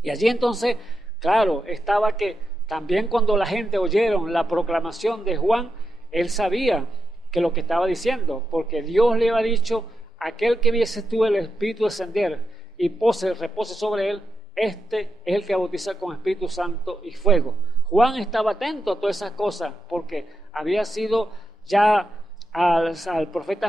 Y allí entonces, claro, estaba que también cuando la gente oyeron la proclamación de Juan, él sabía que lo que estaba diciendo, porque Dios le había dicho aquel que viese tú el Espíritu descender y pose, repose sobre él, este es el que bautiza con Espíritu Santo y fuego. Juan estaba atento a todas esas cosas porque había sido ya al, profeta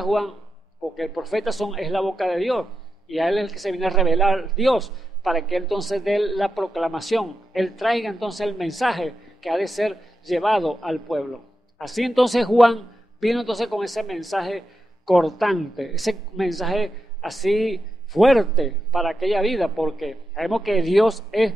Juan, porque el profeta son, es la boca de Dios y a él es el que se viene a revelar Dios para que entonces dé la proclamación, él traiga entonces el mensaje que ha de ser llevado al pueblo. Así entonces Juan vino entonces con ese mensaje cortante, ese mensaje así fuerte para aquella vida, porque sabemos que Dios es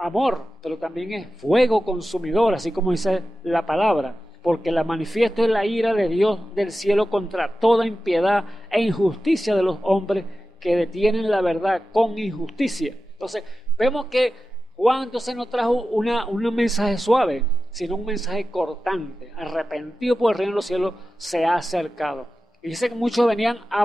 amor, pero también es fuego consumidor, así como dice la palabra, porque la manifiesto es la ira de Dios del cielo contra toda impiedad e injusticia de los hombres que detienen la verdad con injusticia. Entonces, vemos que Juan entonces no trajo una, un mensaje suave, sino un mensaje cortante. Arrepentido por el reino de los cielos se ha acercado. Y dice que muchos venían a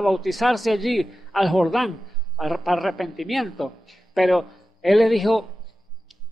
bautizarse allí, al Jordán, para arrepentimiento. Pero él le dijo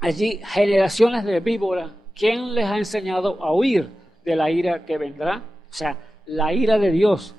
allí, generaciones de víboras, ¿quién les ha enseñado a huir de la ira que vendrá? O sea, la ira de Dios.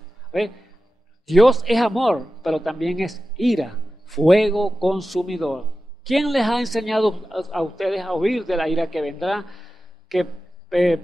Dios es amor, pero también es ira, fuego consumidor. ¿Quién les ha enseñado a ustedes a huir de la ira que vendrá? Que eh,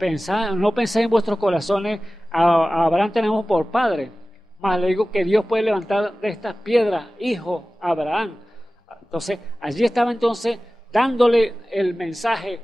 no penséis en vuestros corazones, a, Abraham tenemos por padre, más le digo que Dios puede levantar de estas piedras, hijo Abraham. Entonces, allí estaba entonces dándole el mensaje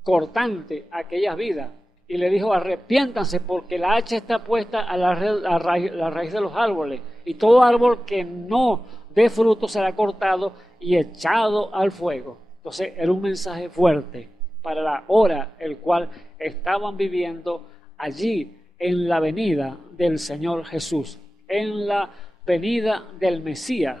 cortante a aquellas vidas. Y le dijo, arrepiéntanse porque la hacha está puesta a la, raíz, de los árboles. Y todo árbol que no dé fruto será cortado y echado al fuego. Entonces, era un mensaje fuerte para la hora el cual estaban viviendo allí en la venida del Señor Jesús, en la venida del Mesías,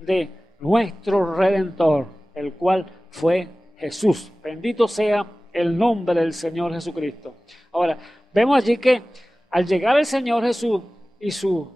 de nuestro Redentor, el cual fue Jesús. Bendito sea el nombre del Señor Jesucristo. Ahora, vemos allí que al llegar el Señor Jesús y su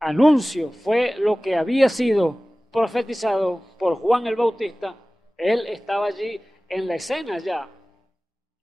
anuncio fue lo que había sido profetizado por Juan el Bautista, él estaba allí en la escena ya,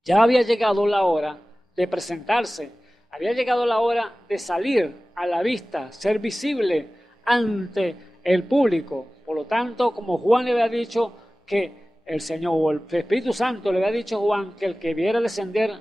ya había llegado la hora de presentarse, había llegado la hora de salir a la vista, ser visible ante el público. Por lo tanto, como Juan le había dicho que el Señor o el Espíritu Santo le había dicho a Juan que el que viera descender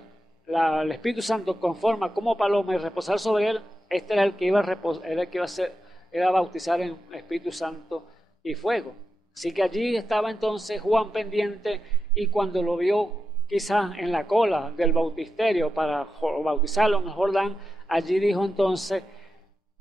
el Espíritu Santo con forma como paloma y reposar sobre él, este era el que iba a, ser, era bautizar en Espíritu Santo y fuego. Así que allí estaba entonces Juan pendiente y cuando lo vio quizás en la cola del bautisterio para bautizarlo en el Jordán, allí dijo entonces,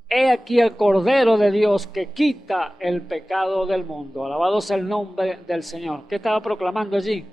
he aquí el Cordero de Dios que quita el pecado del mundo. Alabado sea el nombre del Señor. ¿Qué estaba proclamando allí?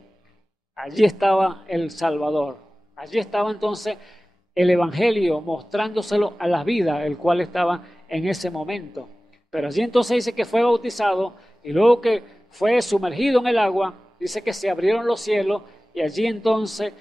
Allí estaba el Salvador. Allí estaba entonces el Evangelio mostrándoselo a la vida, el cual estaba en ese momento. Pero allí entonces dice que fue bautizado y luego que fue sumergido en el agua, dice que se abrieron los cielos y allí entonces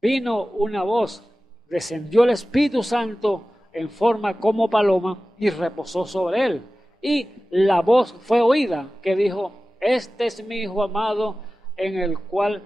vino una voz, descendió el Espíritu Santo en forma como paloma y reposó sobre él. Y la voz fue oída que dijo, este es mi Hijo amado en el cual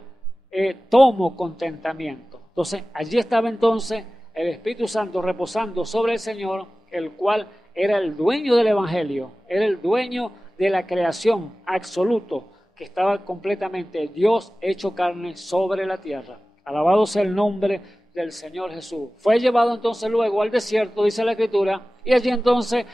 eh, tomo contentamiento. Entonces, allí estaba entonces el Espíritu Santo reposando sobre el Señor, el cual era el dueño del Evangelio, era el dueño de la creación absoluto, que estaba completamente Dios hecho carne sobre la tierra. Alabado sea el nombre del Señor Jesús. Fue llevado entonces luego al desierto, dice la Escritura, y allí entonces,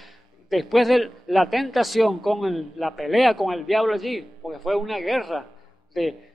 después de la tentación con la pelea con el diablo allí, porque fue una guerra de,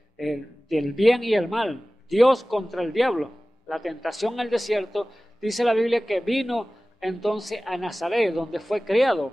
del bien y el mal, Dios contra el diablo, la tentación en el desierto, dice la Biblia que vino entonces a Nazaret, donde fue criado,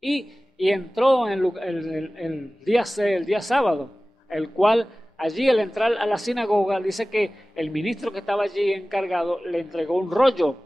y y entró en el, día, el día sábado, el cual allí al entrar a la sinagoga dice que el ministro que estaba allí encargado le entregó un rollo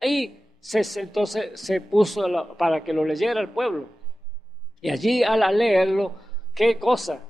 y se, entonces se puso para que lo leyera el pueblo. Y allí al leerlo, ¿qué cosa?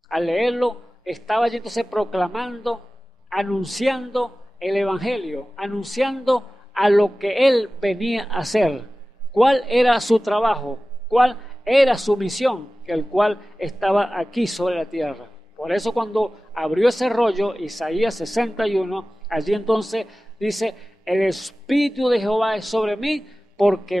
Al leerlo estaba allí entonces proclamando, anunciando el Evangelio, anunciando a lo que él venía a hacer. ¿Cuál era su trabajo? ¿Cuál era su misión, el cual estaba aquí sobre la tierra. Por eso cuando abrió ese rollo, Isaías 61, allí entonces dice, el Espíritu de Jehová es sobre mí porque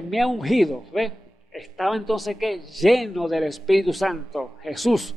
me ha ungido. ¿Ve? Estaba entonces que lleno del Espíritu Santo. Jesús,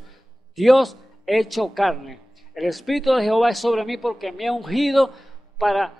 Dios hecho carne. El Espíritu de Jehová es sobre mí porque me ha ungido para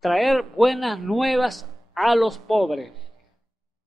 traer buenas nuevas a los pobres.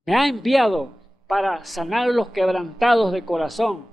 Me ha enviado para sanar los quebrantados de corazón,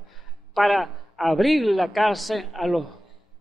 para abrir la cárcel a los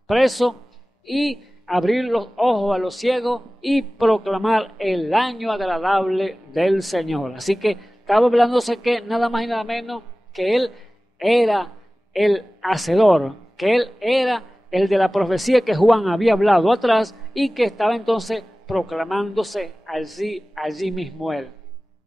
presos y abrir los ojos a los ciegos y proclamar el año agradable del Señor. Así que estaba hablándose que nada más y nada menos que Él era el hacedor, que Él era el de la profecía que Juan había hablado atrás y que estaba entonces proclamándose allí, allí mismo Él.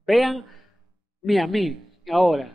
Vean mi a mí ahora.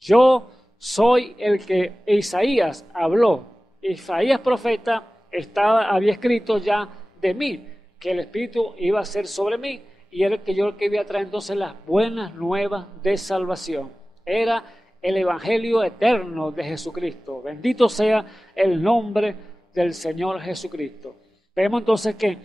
Yo soy el que Isaías habló. Isaías profeta estaba, había escrito ya de mí, que el Espíritu iba a ser sobre mí y era el que yo el que iba a traer entonces las buenas nuevas de salvación. Era el Evangelio eterno de Jesucristo. Bendito sea el nombre del Señor Jesucristo. Vemos entonces que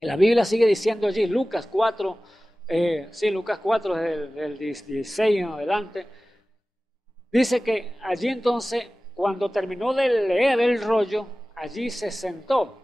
la Biblia sigue diciendo allí, Lucas 4, eh, sí, Lucas 4, del, del 16 en adelante, Dice que allí entonces, cuando terminó de leer el rollo, allí se sentó.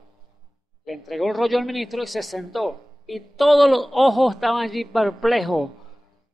Le entregó el rollo al ministro y se sentó. Y todos los ojos estaban allí perplejos,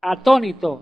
atónitos,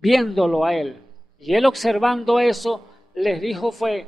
viéndolo a él. Y él observando eso, les dijo fue,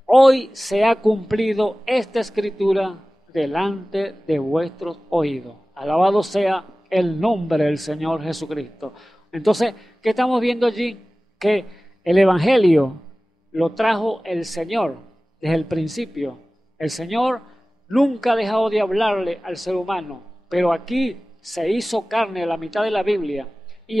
hoy se ha cumplido esta escritura delante de vuestros oídos. Alabado sea el nombre del Señor Jesucristo. Entonces, ¿qué estamos viendo allí? Que el Evangelio lo trajo el Señor desde el principio. El Señor nunca ha dejado de hablarle al ser humano, pero aquí se hizo carne a la mitad de la Biblia y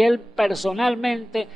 Él personalmente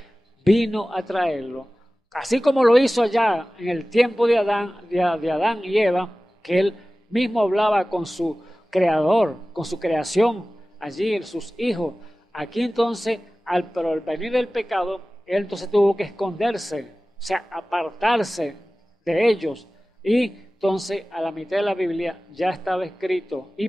vino a traerlo. Así como lo hizo allá en el tiempo de Adán, de, Adán y Eva, que Él mismo hablaba con su creador, con su creación, allí sus hijos. Aquí entonces, al, pero al venir del pecado, él entonces tuvo que esconderse, o sea, apartarse de ellos. Y entonces a la mitad de la Biblia ya estaba escrito y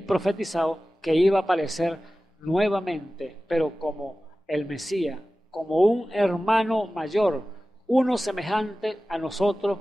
profetizado que iba a aparecer nuevamente, pero como el Mesías, como un hermano mayor, uno semejante a nosotros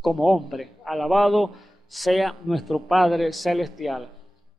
como hombre. Alabado sea nuestro Padre Celestial.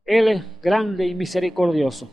Él es grande y misericordioso.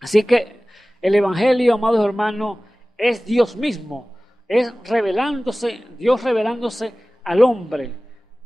Así que el Evangelio, amados hermanos, es Dios mismo, es revelándose, Dios revelándose al hombre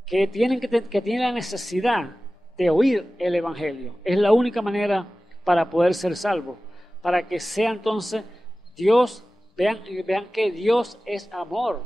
que tiene, que, que tiene la necesidad de oír el Evangelio. Es la única manera para poder ser salvo, para que sea entonces Dios, vean, vean que Dios es amor,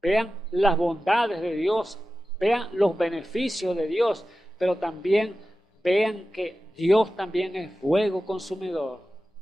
vean las bondades de Dios, vean los beneficios de Dios, pero también vean que Dios también es fuego consumidor,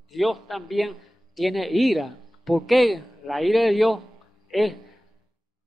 Dios también tiene ira, ¿Por qué? La ira de Dios es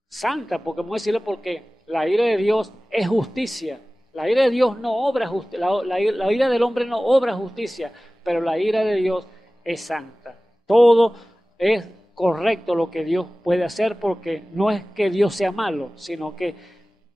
santa, porque vamos a decirlo porque la ira de Dios es justicia. La ira de Dios no obra justicia, la, ira del hombre no obra justicia, pero la ira de Dios es santa. Todo es correcto lo que Dios puede hacer porque no es que Dios sea malo, sino que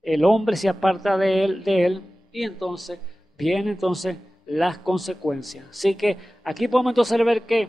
el hombre se aparta de él, de él y entonces vienen entonces las consecuencias. Así que aquí podemos entonces ver que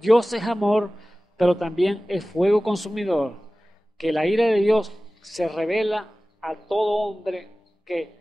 Dios es amor, pero también es fuego consumidor, que la ira de Dios se revela a todo hombre que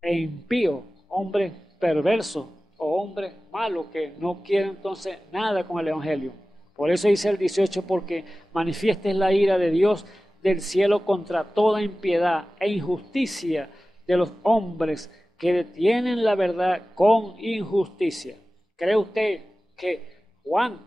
es impío, hombre perverso o hombre malo que no quiere entonces nada con el Evangelio. Por eso dice el 18, porque manifiestes la ira de Dios del cielo contra toda impiedad e injusticia de los hombres que detienen la verdad con injusticia. ¿Cree usted que Juan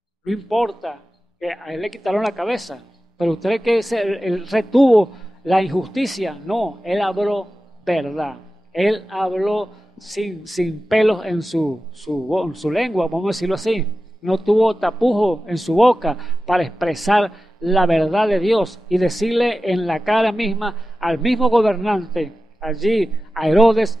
no importa que a él le quitaron la cabeza, pero usted que él retuvo la injusticia. No, él habló verdad. Él habló sin, sin pelos en su, su, su lengua, vamos a decirlo así. No tuvo tapujo en su boca para expresar la verdad de Dios y decirle en la cara misma al mismo gobernante allí, a Herodes,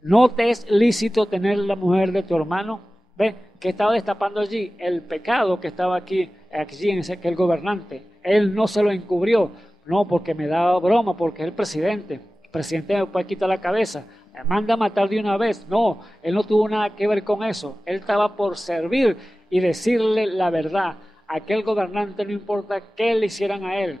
no te es lícito tener la mujer de tu hermano. ¿Ve? Que estaba destapando allí el pecado que estaba aquí, aquí en ese, que el gobernante. Él no se lo encubrió, no porque me daba broma, porque es el presidente. El presidente me puede quitar la cabeza, me manda a matar de una vez. No, él no tuvo nada que ver con eso. Él estaba por servir y decirle la verdad. Aquel gobernante no importa qué le hicieran a él,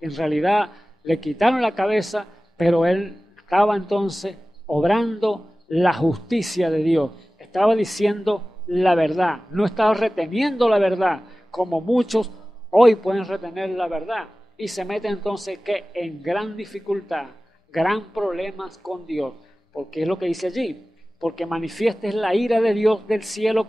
en realidad le quitaron la cabeza, pero él estaba entonces obrando la justicia de Dios, estaba diciendo la verdad, no estaba reteniendo la verdad, como muchos hoy pueden retener la verdad y se meten entonces que en gran dificultad, gran problemas con Dios, porque es lo que dice allí, porque manifiestes la ira de Dios del cielo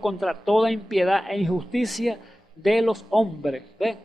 contra toda impiedad e injusticia de los hombres, ¿ve?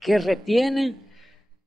que retienen,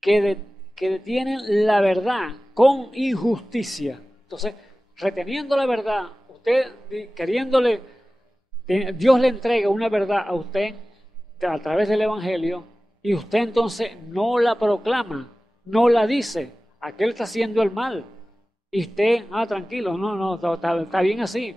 que, que detienen la verdad con injusticia. Entonces, reteniendo la verdad, usted queriéndole, Dios le entrega una verdad a usted a través del Evangelio y usted entonces no la proclama, no la dice, aquel está haciendo el mal. Y usted, ah, tranquilo, no, no, está, bien así.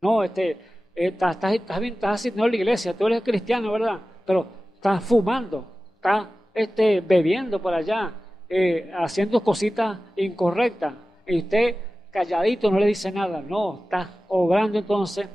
No, este, estás, estás, estás, bien, estás haciendo la iglesia, tú eres cristiano, ¿verdad? Pero estás fumando, estás este, bebiendo por allá, eh, haciendo cositas incorrectas. Y usted calladito no le dice nada. No, está obrando entonces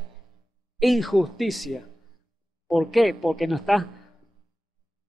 injusticia. ¿Por qué? Porque no está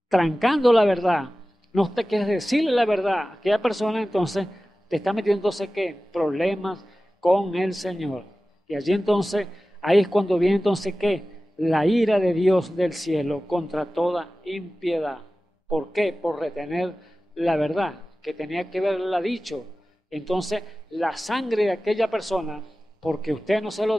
trancando la verdad. No te quieres decirle la verdad. Aquella persona entonces te está metiendo entonces qué? Problemas con el Señor. Y allí entonces, ahí es cuando viene entonces qué? La ira de Dios del cielo contra toda impiedad. ¿Por qué? Por retener la verdad que tenía que haberla dicho entonces la sangre de aquella persona, porque usted no se lo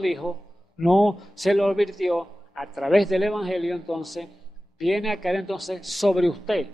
dijo, no se lo advirtió, a través del Evangelio entonces, viene a caer entonces sobre usted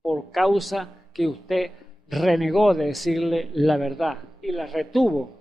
por causa que usted renegó de decirle la verdad y la retuvo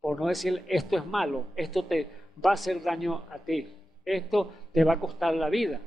por no decir esto es malo, esto te va a hacer daño a ti, esto te va a costar la vida.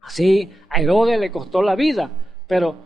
Así a Herodes le costó la vida, pero,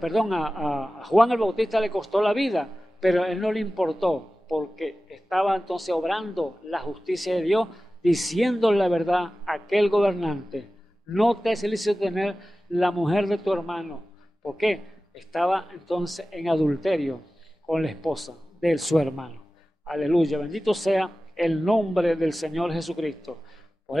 perdón, a Juan el Bautista le costó la vida, pero a él no le importó porque estaba entonces obrando la justicia de Dios, diciendo la verdad a aquel gobernante. No te es ilícito tener la mujer de tu hermano. ¿Por qué? Estaba entonces en adulterio con la esposa de su hermano. Aleluya, bendito sea el nombre del Señor Jesucristo. Por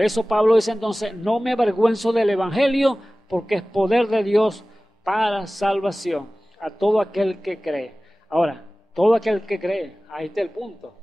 eso Pablo dice entonces, no me avergüenzo del Evangelio porque es poder de Dios para salvación a todo aquel que cree. Ahora, todo aquel que cree, ahí está el punto.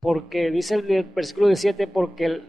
Porque dice el versículo 17, porque,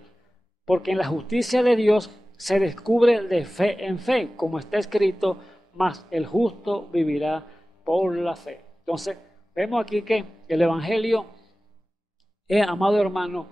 porque en la justicia de Dios se descubre de fe en fe, como está escrito, más el justo vivirá por la fe. Entonces, vemos aquí que el Evangelio, eh, amado hermano,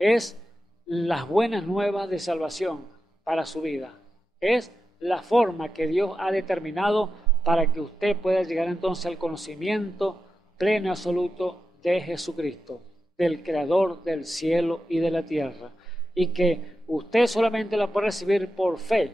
es las buenas nuevas de salvación para su vida. Es la forma que Dios ha determinado para que usted pueda llegar entonces al conocimiento pleno absoluto de Jesucristo, del Creador del cielo y de la tierra, y que usted solamente la puede recibir por fe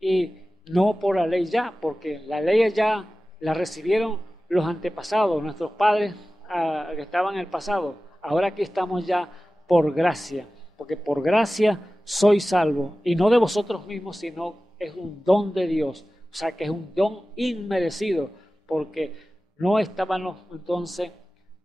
y no por la ley ya, porque la ley ya la recibieron los antepasados, nuestros padres ah, que estaban en el pasado. Ahora aquí estamos ya por gracia, porque por gracia soy salvo, y no de vosotros mismos, sino es un don de Dios, o sea que es un don inmerecido, porque no estábamos entonces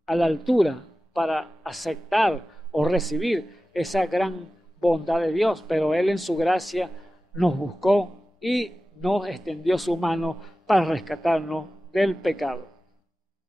a la altura para aceptar o recibir esa gran bondad de Dios, pero Él en su gracia nos buscó y nos extendió su mano para rescatarnos del pecado.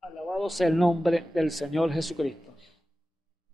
Alabado sea el nombre del Señor Jesucristo.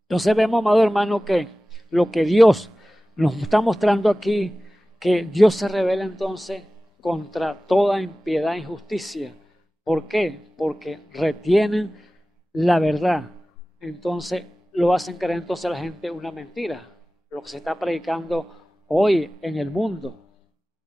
Entonces vemos, amado hermano, que lo que Dios nos está mostrando aquí, que Dios se revela entonces contra toda impiedad e injusticia ¿Por qué? Porque retienen la verdad. Entonces lo hacen creer entonces a la gente una mentira. Lo que se está predicando hoy en el mundo,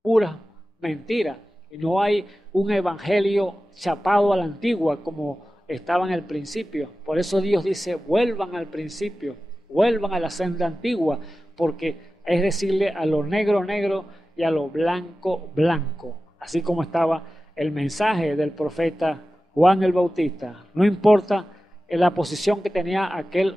pura mentira. Y no hay un evangelio chapado a la antigua como estaba en el principio. Por eso Dios dice, vuelvan al principio, vuelvan a la senda antigua, porque es decirle a lo negro negro y a lo blanco blanco, así como estaba el mensaje del profeta Juan el Bautista. No importa en la posición que tenía aquel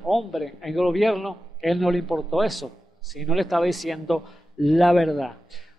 hombre en el gobierno, él no le importó eso, sino le estaba diciendo la verdad.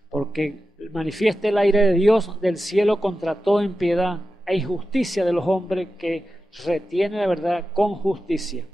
Porque manifiesta el aire de Dios del cielo contra toda impiedad e injusticia de los hombres que retienen la verdad con justicia,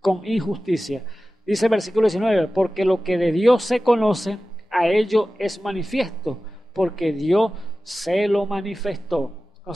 con injusticia. Dice el versículo 19, porque lo que de Dios se conoce, a ello es manifiesto, porque Dios se lo manifestó. No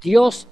Dios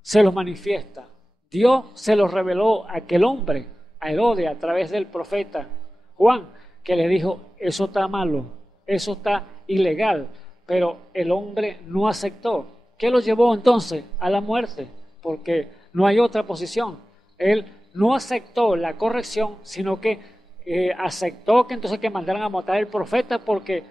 se lo manifiesta. Dios se lo reveló a aquel hombre, a Herodes, a través del profeta Juan, que le dijo, eso está malo, eso está ilegal, pero el hombre no aceptó. ¿Qué lo llevó entonces a la muerte? Porque no hay otra posición. Él no aceptó la corrección, sino que eh, aceptó que entonces que mandaran a matar al profeta porque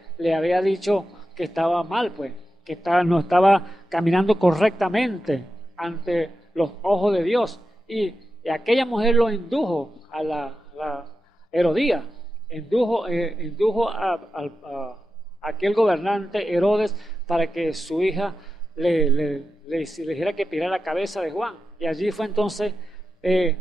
le había dicho que estaba mal, pues, que estaba, no estaba caminando correctamente ante los ojos de Dios. Y, aquella mujer lo indujo a la, la Herodía, indujo, eh, indujo a, aquel gobernante Herodes para que su hija le, le, dijera que pirara la cabeza de Juan. Y allí fue entonces eh,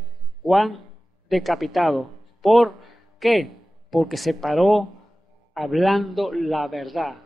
Juan decapitado. ¿Por qué? Porque se paró hablando la verdad,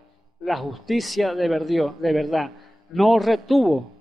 la justicia de verdad. No retuvo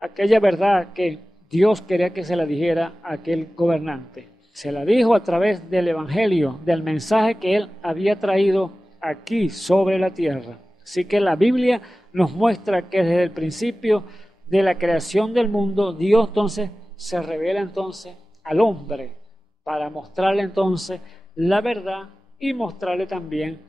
aquella verdad que Dios quería que se la dijera a aquel gobernante. Se la dijo a través del Evangelio, del mensaje que él había traído aquí sobre la tierra. Así que la Biblia nos muestra que desde el principio de la creación del mundo, Dios entonces se revela entonces al hombre para mostrarle entonces la verdad y mostrarle también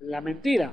la mentira.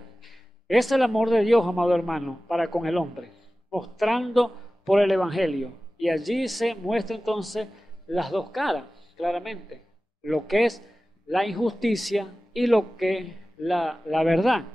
Es el amor de Dios, amado hermano, para con el hombre, mostrando por el Evangelio. Y allí se muestra entonces las dos caras, claramente, lo que es la injusticia y lo que es la, verdad,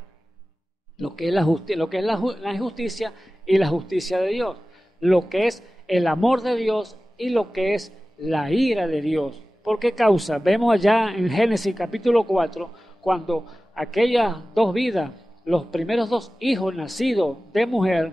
lo que es, la, lo que es la injusticia y la justicia de Dios, lo que es el amor de Dios y lo que es la ira de Dios. ¿Por qué causa? Vemos allá en Génesis capítulo 4, cuando aquellas dos vidas, los primeros dos hijos nacidos de mujer,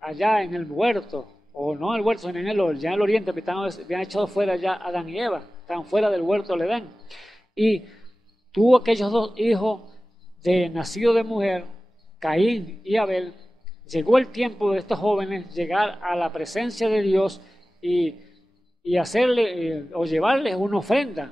allá en el huerto, o no en el huerto, en el, oriente, habían echado fuera ya Adán y Eva, están fuera del huerto de Edén. Y tuvo aquellos dos hijos de nacido de mujer, Caín y Abel. Llegó el tiempo de estos jóvenes llegar a la presencia de Dios y, y hacerle eh, o llevarles una ofrenda.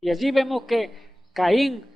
Y allí vemos que Caín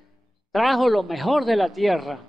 trajo lo mejor de la tierra,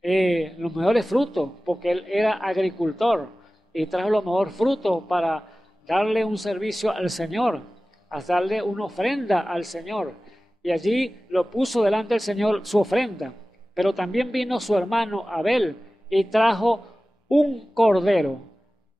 eh, los mejores frutos, porque él era agricultor y trajo los mejores frutos para darle un servicio al Señor, a darle una ofrenda al Señor. Y allí lo puso delante del Señor su ofrenda. Pero también vino su hermano Abel y trajo un cordero.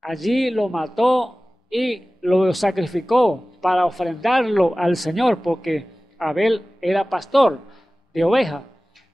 Allí lo mató y lo sacrificó para ofrendarlo al Señor, porque Abel era pastor de ovejas.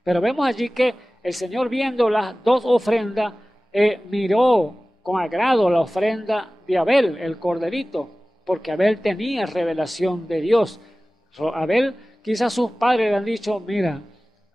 Pero vemos allí que el Señor viendo las dos ofrendas, eh, miró con agrado la ofrenda de Abel, el corderito, porque Abel tenía revelación de Dios. Abel, quizás sus padres le han dicho, mira,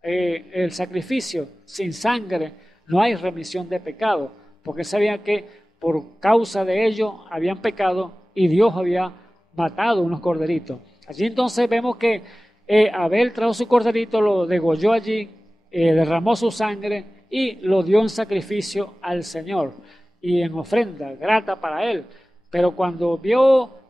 eh, el sacrificio sin sangre no hay remisión de pecado, porque sabían que por causa de ello habían pecado y Dios había matado unos corderitos. Allí entonces vemos que eh, Abel trajo su corderito, lo degolló allí eh, derramó su sangre y lo dio en sacrificio al Señor y en ofrenda grata para él. Pero cuando vio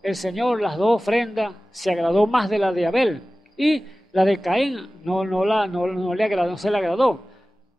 el Señor las dos ofrendas, se agradó más de la de Abel y la de Caín no, no, la, no, le agradó, no se le agradó.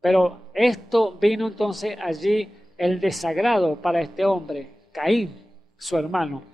Pero esto vino entonces allí el desagrado para este hombre, Caín, su hermano.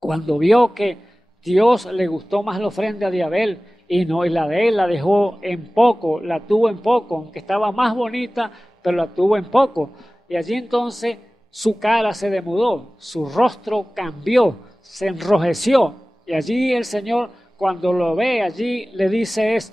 Cuando vio que Dios le gustó más la ofrenda de Abel y no, y la de él la dejó en poco, la tuvo en poco, aunque estaba más bonita, pero la tuvo en poco. Y allí entonces su cara se demudó, su rostro cambió, se enrojeció. Y allí el Señor, cuando lo ve allí, le dice es,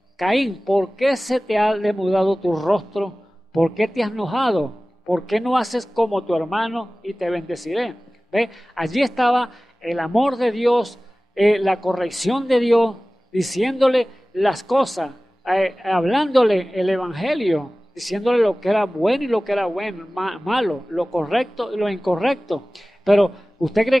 Caín, ¿por qué se te ha demudado tu rostro? ¿Por qué te has enojado? ¿Por qué no haces como tu hermano y te bendeciré? ¿Ve? Allí estaba el amor de Dios, eh, la corrección de Dios, diciéndole las cosas, eh, hablándole el Evangelio, diciéndole lo que era bueno y lo que era bueno, malo, lo correcto y lo incorrecto. Pero usted cree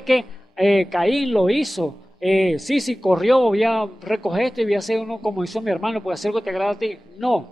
que eh, Caín lo hizo. Sí, sí, corrió, voy a recoger esto y voy a hacer uno como hizo mi hermano, puede hacer algo que te agrada a ti. No,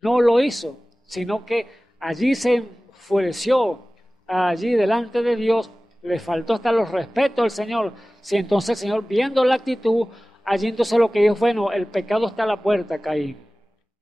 no lo hizo, sino que allí se enfureció, allí delante de Dios, le faltó hasta los respetos al Señor. Si entonces el Señor, viendo la actitud, allí entonces lo que dijo fue, no, el pecado está a la puerta, Caín.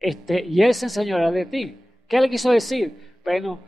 Este, y él se enseñará de ti. ¿Qué le quiso decir? Bueno,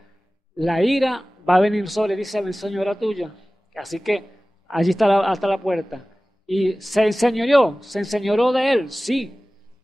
la ira va a venir sobre, dice, el señora tuya. Así que allí está hasta la puerta. Y se enseñó, se enseñoró de él, sí,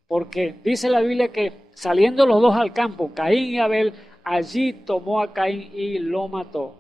porque dice la Biblia que saliendo los dos al campo, Caín y Abel, allí tomó a Caín y lo mató.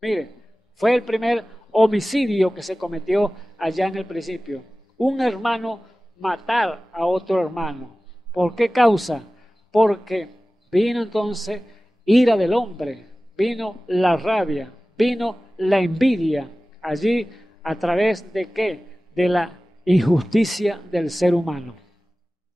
Mire, fue el primer homicidio que se cometió allá en el principio. Un hermano matar a otro hermano. ¿Por qué causa? Porque vino entonces ira del hombre, vino la rabia, vino la envidia. Allí, ¿a través de qué? De la injusticia del ser humano.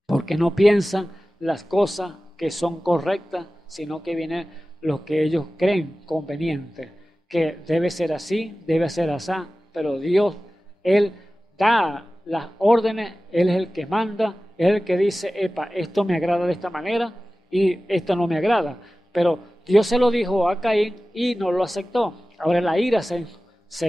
Porque no piensan las cosas que son correctas, sino que vienen los que ellos creen convenientes que debe ser así, debe ser así, pero Dios, Él da las órdenes, Él es el que manda, es el que dice, epa, esto me agrada de esta manera y esto no me agrada. Pero Dios se lo dijo a Caín y no lo aceptó. Ahora la ira se, se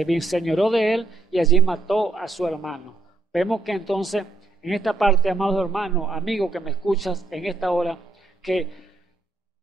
enseñoró de él y allí mató a su hermano. Vemos que entonces, en esta parte, amado hermano, amigo que me escuchas en esta hora, que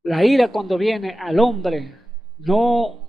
la ira cuando viene al hombre no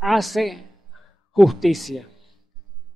hace justicia.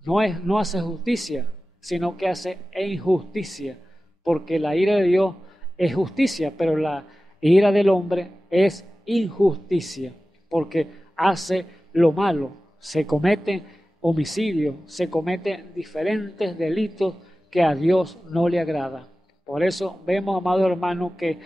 No, es, no hace justicia, sino que hace injusticia, porque la ira de Dios es justicia, pero la ira del hombre es injusticia, porque hace lo malo, se comete homicidio, se cometen diferentes delitos que a Dios no le agrada. Por eso vemos, amado hermano, que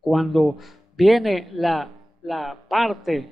cuando viene la, la parte,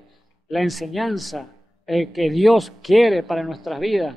la enseñanza eh, que Dios quiere para nuestras vidas,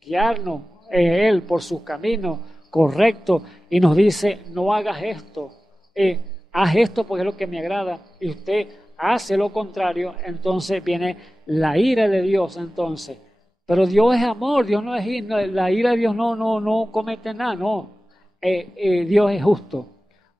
guiarnos en Él por sus caminos correctos y nos dice, no hagas esto, eh, haz esto porque es lo que me agrada y usted hace lo contrario, entonces viene la ira de Dios entonces. Pero Dios es amor, Dios no es la ira de Dios no, no, no comete nada, no. Eh, Dios es justo,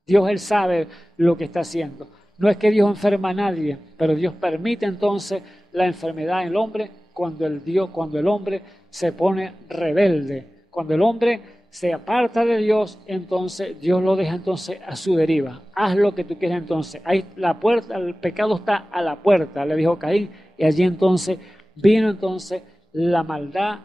Dios Él sabe lo que está haciendo. No es que Dios enferma a nadie, pero Dios permite entonces la enfermedad en el hombre cuando el Dios, cuando el hombre se pone rebelde, cuando el hombre se aparta de Dios, entonces Dios lo deja entonces a su deriva. Haz lo que tú quieras entonces. Ahí la puerta, el pecado está a la puerta, le dijo Caín, y allí entonces vino entonces la maldad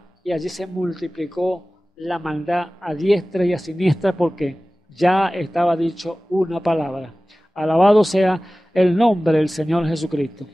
y allí se multiplicó la maldad a diestra y a siniestra porque ya estaba dicho una palabra. Alabado sea el nombre del Señor Jesucristo.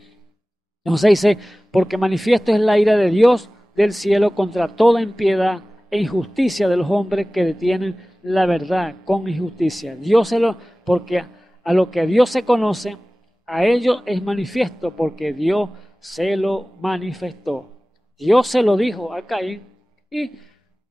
Entonces dice, porque manifiesto es la ira de Dios del cielo contra toda impiedad e injusticia de los hombres que detienen la verdad con injusticia. Dios se lo, porque a lo que Dios se conoce, a ellos es manifiesto, porque Dios se lo manifestó. Dios se lo dijo a Caín y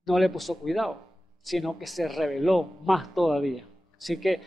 no le puso cuidado, sino que se reveló más todavía. Así que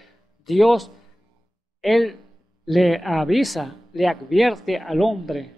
Dios él le avisa, le advierte al hombre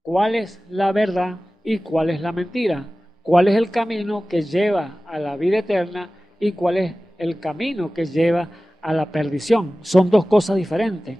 cuál es la verdad y cuál es la mentira, cuál es el camino que lleva a la vida eterna y cuál es el camino que lleva a la perdición. Son dos cosas diferentes.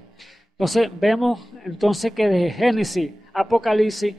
Entonces vemos entonces que desde Génesis, Apocalipsis,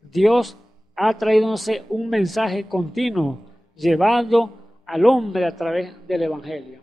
Dios ha traído un mensaje continuo, llevando al hombre a través del Evangelio.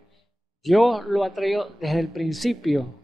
Dios lo ha traído desde el principio,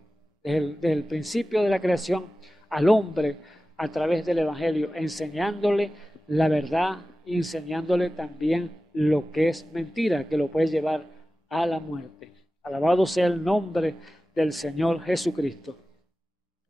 desde el, principio de la creación al hombre a través del Evangelio, enseñándole la verdad y enseñándole también lo que es mentira, que lo puede llevar a la muerte. Alabado sea el nombre del Señor Jesucristo.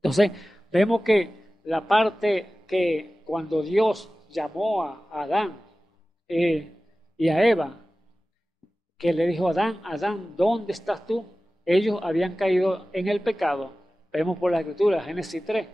Entonces, vemos que la parte que cuando Dios llamó a Adán eh, y a Eva, que le dijo a Adán, Adán, ¿dónde estás tú? Ellos habían caído en el pecado, vemos por la escritura, Génesis 3,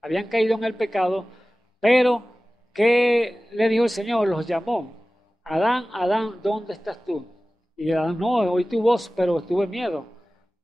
habían caído en el pecado, pero ¿qué le dijo el Señor? Los llamó, Adán, Adán, ¿dónde estás tú? Y Adán, no, oí tu voz, pero estuve miedo,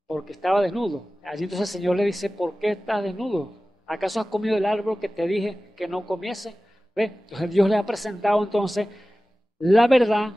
porque estaba desnudo. Allí entonces el Señor le dice, ¿por qué estás desnudo? ¿Acaso has comido el árbol que te dije que no comiese? ¿Ve? Entonces Dios le ha presentado entonces la verdad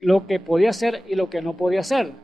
lo que podía hacer y lo que no podía hacer,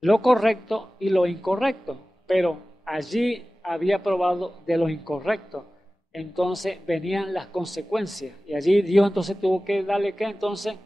lo correcto y lo incorrecto, pero allí había probado de lo incorrecto. Entonces venían las consecuencias y allí Dios entonces tuvo que darle entonces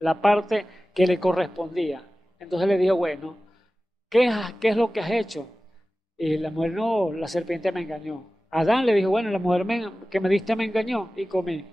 la parte que le correspondía. Entonces le dijo, bueno, ¿qué, qué es lo que has hecho? Y la mujer, no, la serpiente me engañó. Adán le dijo, bueno, la mujer que me diste me engañó y comí.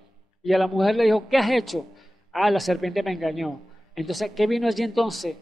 Y a la mujer le dijo, ¿qué has hecho? Ah, la serpiente me engañó. Entonces, ¿qué vino allí entonces?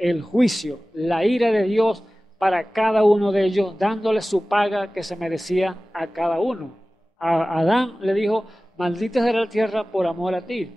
El juicio, la ira de Dios para cada uno de ellos, dándole su paga que se merecía a cada uno. A Adán le dijo, maldita será la tierra por amor a ti,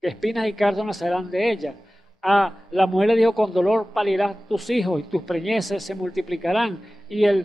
que espinas y cardos nacerán de ella. A la mujer le dijo, con dolor palirás tus hijos y tus preñeces se multiplicarán y el,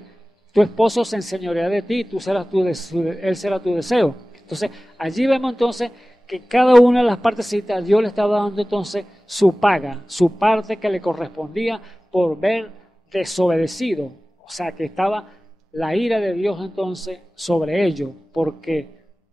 tu esposo se enseñoreará de ti, tú serás tu, él será tu deseo. Entonces, allí vemos entonces que cada una de las partecitas Dios le estaba dando entonces su paga, su parte que le correspondía por ver desobedecido. O sea, que estaba la ira de Dios entonces sobre ellos, porque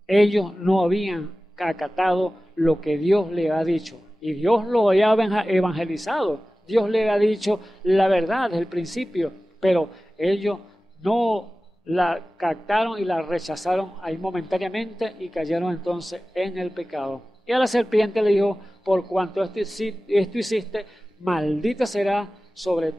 ellos no habían acatado lo que Dios le ha dicho. Y Dios lo había evangelizado. Dios le ha dicho la verdad desde el principio, pero ellos no la captaron y la rechazaron ahí momentáneamente y cayeron entonces en el pecado. Y a la serpiente le dijo, por cuanto esto, esto hiciste, maldita será sobre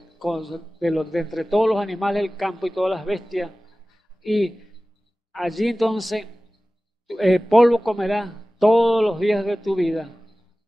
de, los, de entre todos los animales del campo y todas las bestias. Y allí entonces eh, polvo comerás todos los días de tu vida.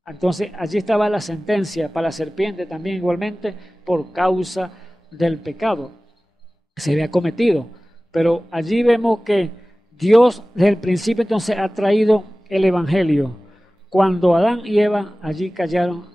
Entonces allí estaba la sentencia para la serpiente también igualmente por causa del pecado que se había cometido. Pero allí vemos que Dios desde el principio entonces ha traído el Evangelio. Cuando Adán y Eva allí cayeron,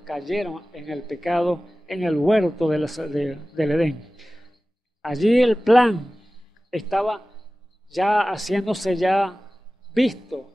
en el pecado en el huerto del Edén. Allí el plan estaba ya haciéndose ya visto,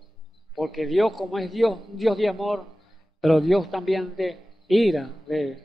porque Dios como es Dios, Dios de amor, pero Dios también de ira, de,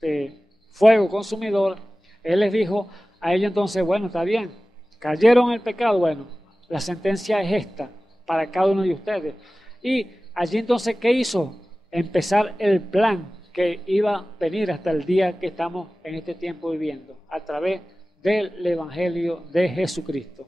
de fuego consumidor, Él les dijo a ellos entonces, bueno, está bien, cayeron en el pecado, bueno, la sentencia es esta para cada uno de ustedes. Y allí entonces, ¿qué hizo? Empezar el plan que iba a venir hasta el día que estamos en este tiempo viviendo, a través del Evangelio de Jesucristo.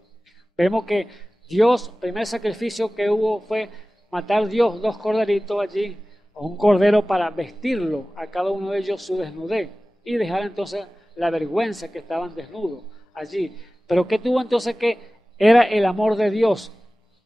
Vemos que Dios, primer sacrificio que hubo fue matar Dios dos corderitos allí, o un cordero para vestirlo a cada uno de ellos su desnudez y dejar entonces la vergüenza que estaban desnudos allí. Pero que tuvo entonces que era el amor de Dios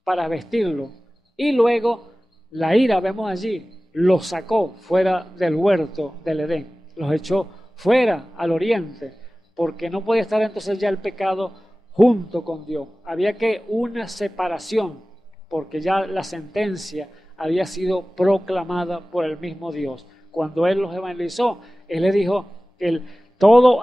para vestirlo. Y luego la ira, vemos allí, los sacó fuera del huerto del Edén, los echó fuera al oriente, porque no podía estar entonces ya el pecado junto con Dios. Había que una separación, porque ya la sentencia había sido proclamada por el mismo Dios. Cuando Él los evangelizó, Él le dijo que todo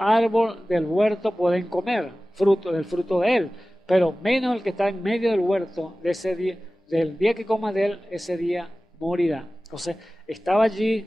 árbol del huerto pueden comer fruto del fruto de Él, pero menos el que está en medio del huerto de ese día, del día que coma de Él, ese día morirá. Entonces, estaba allí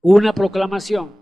una proclamación,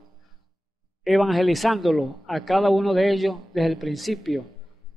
evangelizándolo a cada uno de ellos desde el principio,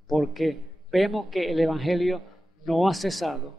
porque vemos que el Evangelio no ha cesado.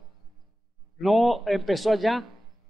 No empezó allá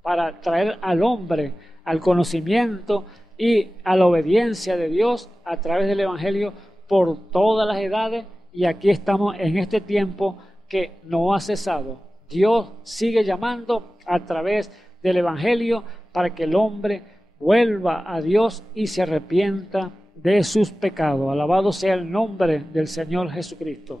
para traer al hombre al conocimiento y a la obediencia de Dios a través del Evangelio por todas las edades y aquí estamos en este tiempo que no ha cesado. Dios sigue llamando a través del Evangelio para que el hombre vuelva a Dios y se arrepienta de sus pecados. Alabado sea el nombre del Señor Jesucristo.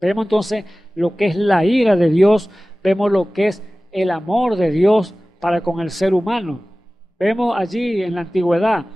Vemos entonces lo que es la ira de Dios, vemos lo que es el amor de Dios para con el ser humano. Vemos allí en la antigüedad,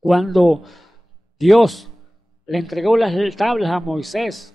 cuando Dios le entregó las tablas a Moisés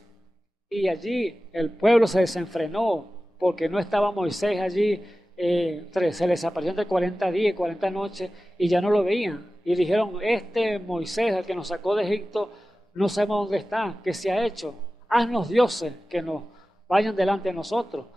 y allí el pueblo se desenfrenó porque no estaba Moisés allí eh, se les apareció entre 40 días y 40 noches y ya no lo veían. Y dijeron, este Moisés, el que nos sacó de Egipto, no sabemos dónde está, qué se ha hecho. Haznos dioses que nos vayan delante de nosotros.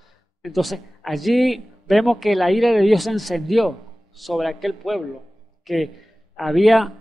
Entonces, allí vemos que la ira de Dios se encendió sobre aquel pueblo que había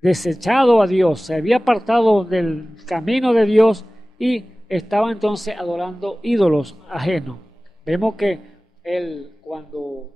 desechado a Dios, se había apartado del camino de Dios y estaba entonces adorando ídolos ajenos. Vemos que él, cuando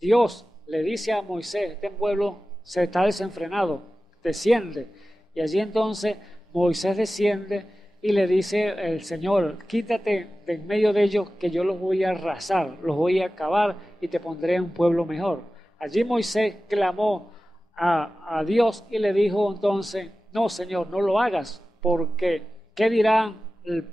Dios le dice a Moisés, este pueblo se está desenfrenado, desciende. Y allí entonces Moisés desciende y le dice el Señor, quítate de en medio de ellos que yo los voy a arrasar, los voy a acabar y te pondré un pueblo mejor. Allí Moisés clamó a, Dios y le dijo entonces, no Señor, no lo hagas, porque ¿qué dirán el,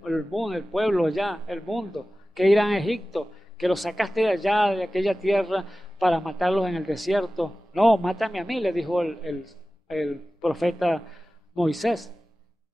el, el pueblo allá, el mundo? ¿Qué dirán Egipto? Que lo sacaste de allá, de aquella tierra, para matarlos en el desierto. No, mátame a mí, le dijo el, el profeta Moisés.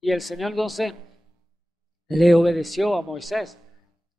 Y el Señor entonces le obedeció a Moisés.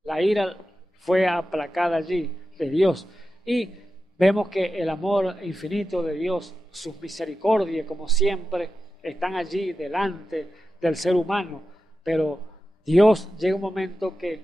La ira fue aplacada allí de Dios. Y vemos que el amor infinito de Dios, sus misericordias, como siempre, están allí delante del ser humano. Pero Dios llega un momento que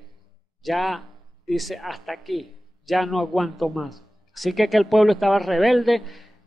ya dice, hasta aquí, ya no aguanto más. Así que aquel pueblo estaba rebelde,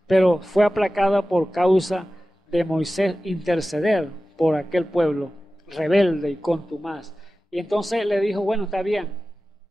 pero fue aplacada por causa de Moisés interceder por aquel pueblo rebelde y contumaz. Y entonces le dijo, bueno, está bien,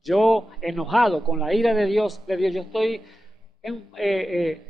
yo enojado con la ira de Dios, le dijo, yo estoy en... Eh,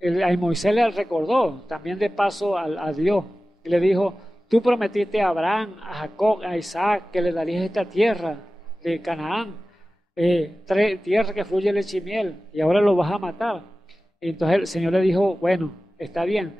eh, Moisés le recordó también de paso a, Dios y le dijo, tú prometiste a Abraham, a Jacob, a Isaac que le darías esta tierra de Canaán, eh, tierra que fluye leche y miel, y ahora lo vas a matar. Y entonces el Señor le dijo, bueno, está bien,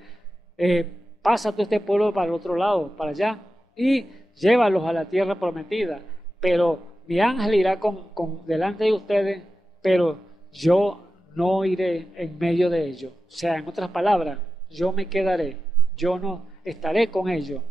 eh, pasa todo este pueblo para el otro lado, para allá, y llévalos a la tierra prometida. Pero mi ángel irá con, delante de ustedes, pero yo no iré en medio de ellos. O sea, en otras palabras, yo me quedaré, yo no estaré con ellos.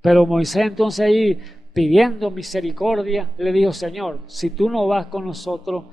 Pero Moisés entonces ahí pidiendo misericordia, le dijo, Señor, si tú no vas con nosotros,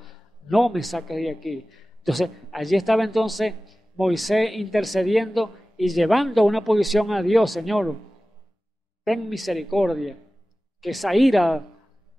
no me saques de aquí. Entonces, allí estaba entonces Moisés intercediendo y llevando una posición a Dios, Señor, ten misericordia, que esa ira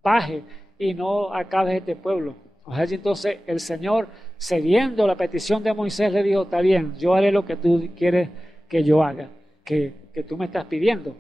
baje y no acabe este pueblo. Allí entonces el Señor, cediendo la petición de Moisés, le dijo, está bien, yo haré lo que tú quieres que yo haga, que, tú me estás pidiendo.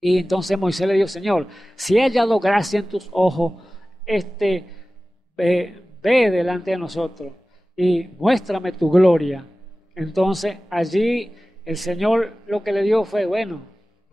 Y entonces Moisés le dijo, Señor, si he hallado gracia en tus ojos, este, ve delante de nosotros y muéstrame tu gloria. Entonces allí el Señor lo que le dio fue, bueno,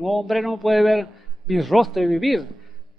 un hombre no puede ver mi rostro y vivir,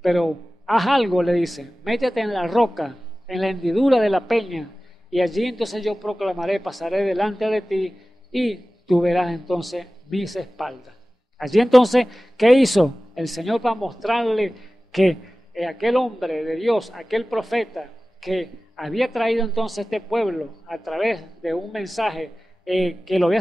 pero haz algo, le dice, métete en la roca, en la hendidura de la peña, y allí entonces yo proclamaré, pasaré delante de ti, y tú verás entonces mis espaldas. Allí entonces, ¿qué hizo? El Señor para mostrarle que eh, aquel hombre de Dios, aquel profeta que había traído entonces este pueblo a través de un mensaje eh, que lo había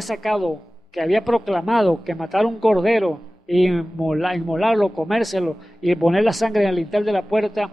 sacado, que había proclamado que matar un cordero inmolarlo, comérselo y poner la sangre en el lintel de la puerta,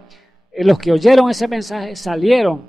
eh, los que oyeron ese mensaje salieron,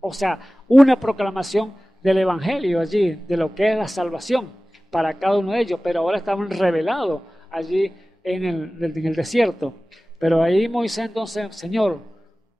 o sea, una proclamación del Evangelio allí, de lo que es la salvación para cada uno de ellos, pero ahora estaban revelados allí en el, en el desierto. Pero ahí Moisés entonces, Señor,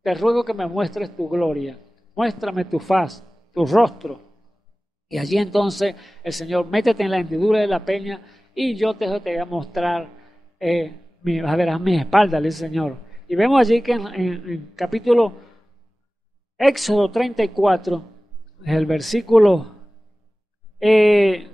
te ruego que me muestres tu gloria, muéstrame tu faz, tu rostro. Y allí entonces el Señor, métete en la hendidura de la peña y yo te, te voy a mostrar, eh, mi, a ver, a mi espalda, el Señor. Y vemos allí que en, en capítulo Éxodo 34, el versículo eh,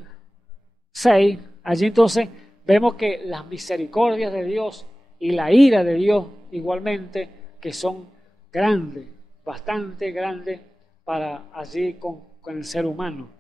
6, allí entonces vemos que las misericordias de Dios y la ira de Dios igualmente, que son grandes, bastante grandes para allí con, el ser humano.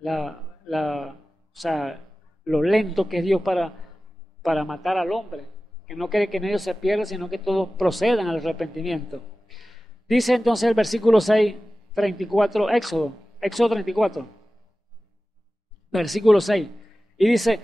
La, la, o sea, lo lento que es Dios para, para matar al hombre, que no quiere que nadie se pierda, sino que todos procedan al arrepentimiento. Dice entonces el versículo 6, 34, Éxodo, Éxodo 34 versículo 6. Y dice,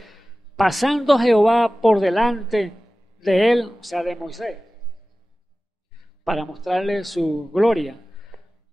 pasando Jehová por delante de él, o sea, de Moisés, para mostrarle su gloria,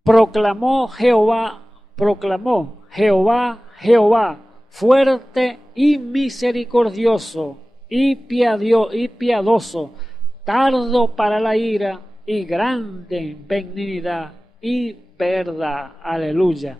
proclamó Jehová, proclamó Jehová, Jehová, fuerte y misericordioso y, y piadoso, tardo para la ira y grande en benignidad y verdad. Aleluya.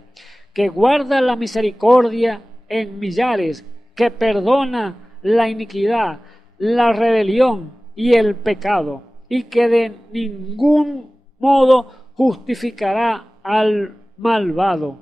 Que guarda la misericordia en millares, que perdona la iniquidad, la rebelión y el pecado, y que de ningún modo justificará al malvado,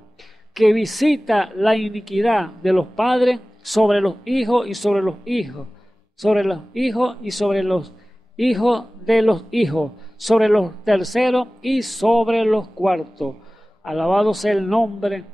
que visita la iniquidad de los padres sobre los hijos y sobre los hijos, sobre los hijos y sobre los hijos de los hijos, sobre los terceros y sobre los cuartos. Alabado sea el nombre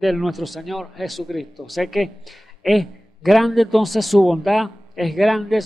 de nuestro Señor Jesucristo. Sé que es grande entonces su bondad, es grande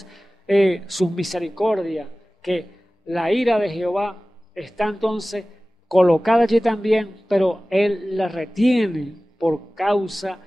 eh, su misericordia, que la ira de Jehová está entonces colocada allí también, pero Él la retiene por causa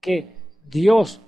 que Dios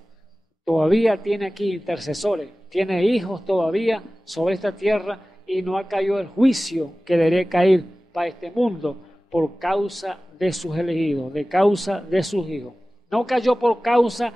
todavía tiene aquí intercesores, tiene hijos todavía sobre esta tierra y no ha caído el juicio que debería caer para este mundo por causa de sus elegidos, de causa de sus hijos. No cayó por causa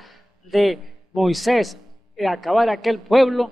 de Moisés acabar aquel pueblo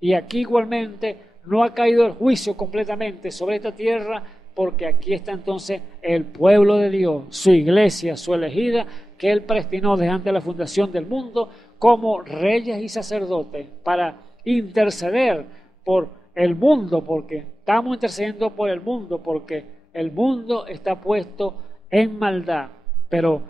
y aquí igualmente no ha caído el juicio completamente sobre esta tierra porque aquí está entonces el pueblo de Dios, su iglesia, su elegida, que Él prestinó desde antes de la fundación del mundo como reyes y sacerdotes para interceder por el mundo, porque estamos intercediendo por el mundo, porque el mundo está puesto en maldad, pero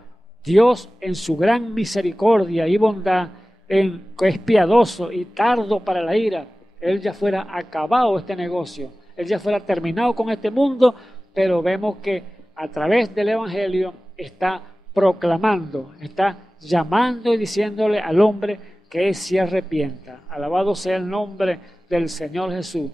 Dios en su gran misericordia y bondad, es piadoso y tardo para la ira, Él ya fuera acabado este negocio, Él ya fuera terminado con este mundo, pero vemos que a través del Evangelio está proclamando, está llamando y diciéndole al hombre que se arrepienta. Alabado sea el nombre del Señor Jesús.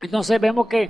Entonces vemos que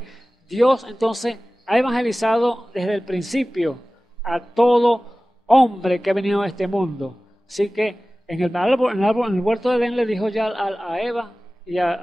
Dios entonces ha evangelizado desde el principio a todo hombre que ha venido a este mundo. Así que en el, árbol, en el, huerto de Edén le dijo ya a, Eva y a,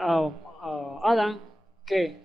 Adán que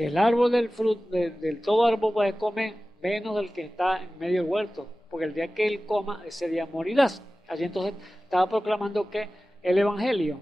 del árbol del fruto, del todo árbol puede comer menos del que está en medio del huerto, porque el día que él coma, ese día morirás. Allí entonces estaba proclamando que el Evangelio,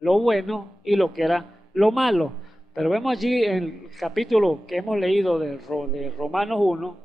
lo bueno y lo que era lo malo. Pero vemos allí en el capítulo que hemos leído de, de Romanos 1,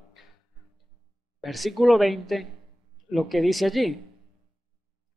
versículo 20, lo que dice allí.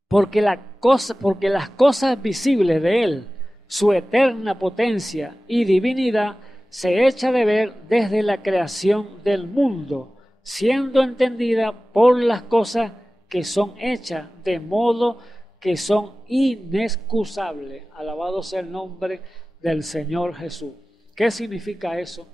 Porque, la cosa, porque las cosas visibles de Él, su eterna potencia y divinidad, se echa de ver desde la creación del mundo, siendo entendida por las cosas que son hechas, de modo que son inexcusables. Alabado sea el nombre del Señor Jesús. ¿Qué significa eso?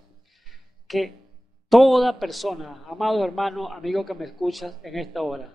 Que toda persona, amado hermano, amigo que me escuchas en esta hora,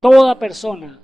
toda persona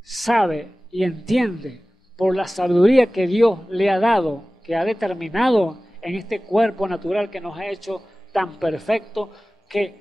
sabe y entiende por la sabiduría que Dios le ha dado, que ha determinado en este cuerpo natural que nos ha hecho tan perfecto, que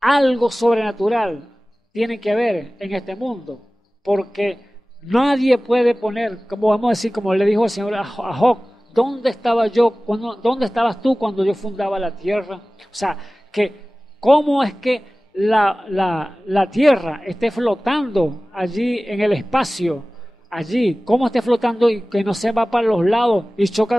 algo sobrenatural tiene que haber en este mundo, porque nadie puede poner, como vamos a decir, como le dijo el Señor a Job, ¿dónde estaba yo, cuando, dónde estabas tú cuando yo fundaba la tierra? O sea, que cómo es que la, la, la tierra esté flotando allí en el espacio, allí, cómo esté flotando y que no se va para los lados y choca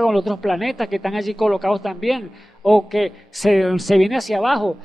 con los otros planetas que están allí colocados también, o que se, se viene hacia abajo.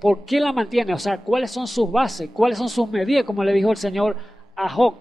¿Por qué la mantiene? O sea, ¿cuáles son sus bases? ¿Cuáles son sus medidas? Como le dijo el Señor a Job.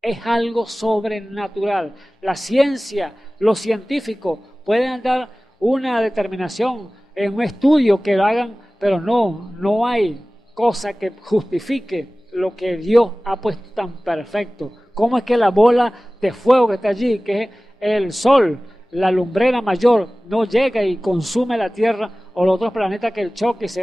Es algo sobrenatural. La ciencia, los científicos pueden dar una determinación en un estudio que lo hagan, pero no, no hay cosa que justifique lo que Dios ha puesto tan perfecto. ¿Cómo es que la bola de fuego que está allí, que es el sol, la lumbrera mayor, no llega y consume la Tierra o los otros planetas que el choque se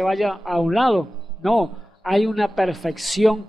vaya a un lado. No, hay una perfección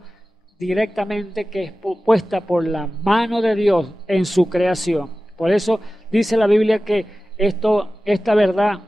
directamente que es puesta por la mano de Dios en su creación. Por eso dice la Biblia que esto, esta verdad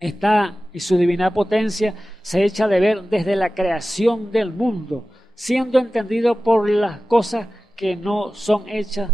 está y su divina potencia se echa de ver desde la creación del mundo, siendo entendido por las cosas que no son hechas,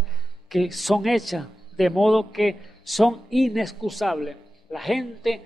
que son hechas, de modo que son inexcusables. La gente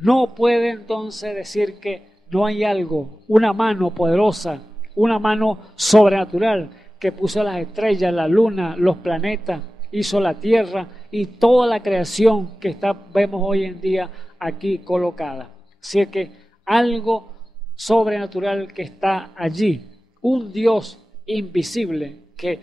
no puede entonces decir que no hay algo, una mano poderosa, una mano sobrenatural que puso las estrellas, la luna, los planetas, hizo la tierra y toda la creación que está, vemos hoy en día aquí colocada. Así que algo sobrenatural que está allí, un Dios invisible que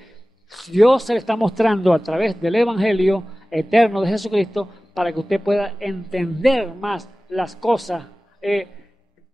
Dios se le está mostrando a través del Evangelio eterno de Jesucristo para que usted pueda entender más las cosas, eh,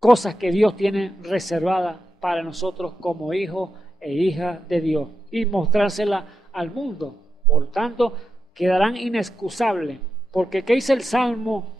cosas que Dios tiene reservadas para nosotros como hijos e hijas de Dios y mostrársela al mundo. Por tanto, quedarán inexcusables. Porque ¿qué dice el Salmo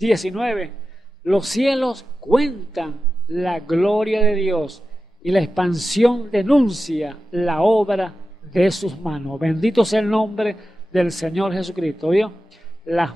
19? Los cielos cuentan la gloria de Dios y la expansión denuncia la obra de sus manos. Bendito sea el nombre del Señor Jesucristo. ¿vio? La,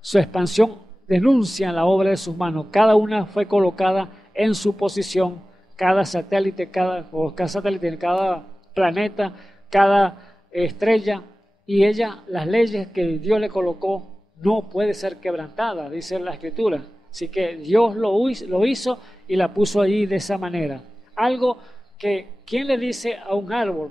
su expansión denuncia la obra de sus manos. Cada una fue colocada en su posición. Cada satélite, cada, o cada satélite, cada planeta, cada estrella. Y ella, las leyes que Dios le colocó, no puede ser quebrantada, dice la Escritura. Así que Dios lo hizo y la puso allí de esa manera. Algo que, ¿quién le dice a un árbol?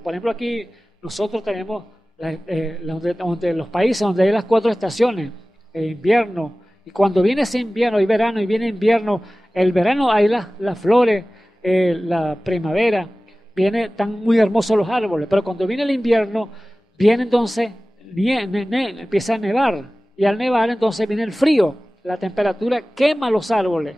Por ejemplo, aquí nosotros tenemos eh, los países donde hay las cuatro estaciones, eh, invierno, y cuando viene ese invierno, hay verano y viene invierno, el verano hay las, flores, eh, la primavera, viene, están muy hermosos los árboles, pero cuando viene el invierno, viene entonces, empieza a nevar, y al nevar entonces viene el frío, la temperatura quema los árboles,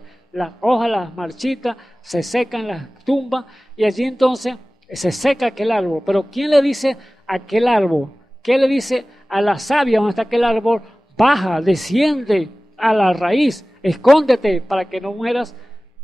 las hojas las marchitas, se secan las tumbas, y allí entonces se seca aquel árbol. Pero ¿quién le dice a aquel árbol? ¿Qué le dice a la savia donde está aquel árbol? Baja, desciende a la raíz, escóndete para que no mueras.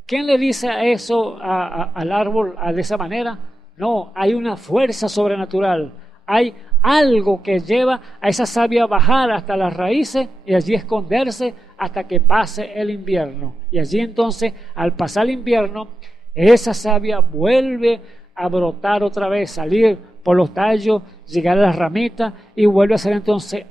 ¿Quién le dice eso al árbol de esa manera? No, hay una fuerza sobrenatural, hay algo que lleva a esa savia a bajar hasta las raíces y allí esconderse hasta que pase el invierno. Y allí entonces, al pasar el invierno, esa savia vuelve a brotar otra vez, salir por los tallos, llegar a las ramitas y vuelve a ser entonces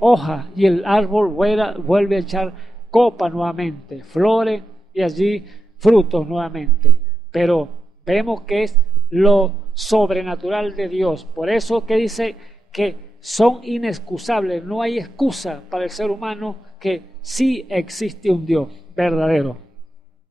hoja y el árbol vuelve a echar copa nuevamente, flores y allí frutos nuevamente. Pero vemos que es lo sobrenatural de Dios. Por eso que dice que son inexcusables, no hay excusa para el ser humano que sí existe un Dios verdadero.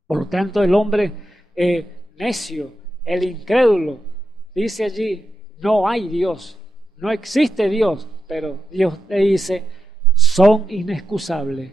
Por lo tanto, el hombre eh, necio, el incrédulo, dice allí, no hay Dios, no existe Dios, pero Dios le dice, son inexcusables.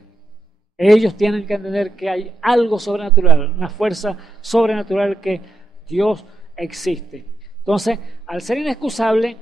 Ellos tienen que entender que hay algo sobrenatural, una fuerza sobrenatural que Dios existe. Entonces, al ser inexcusable,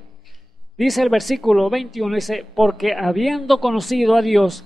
dice el versículo 21, dice, porque habiendo conocido a Dios,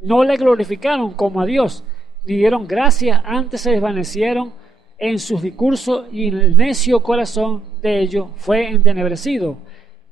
no le glorificaron como a Dios, ni dieron gracia, antes se desvanecieron en sus discursos y el necio corazón de ellos fue entenebrecido.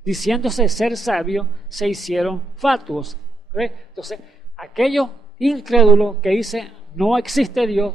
Diciéndose ser sabio, se hicieron fatuos. Entonces, aquellos incrédulos que dicen no existe Dios,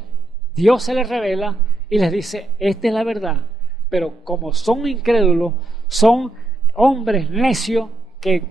Dios se les revela y les dice, esta es la verdad. Pero como son incrédulos, son hombres necios que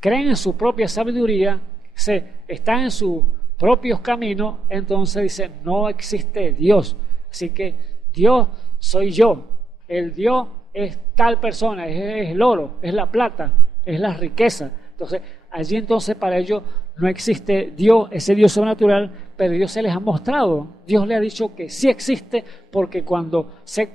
creen en su propia sabiduría, se están en sus propios caminos, entonces dicen, no existe Dios. Así que Dios soy yo, el Dios es tal persona, es, el oro, es la plata, es la riqueza. Entonces, allí entonces para ellos no existe Dios, ese Dios sobrenatural, pero Dios se les ha mostrado. Dios le ha dicho que sí existe porque cuando se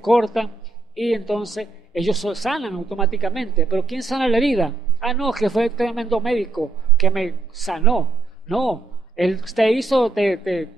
corta y entonces ellos sanan automáticamente. Pero ¿quién sana la herida? Ah, no, que fue el tremendo médico que me sanó. No, él te hizo, te, te,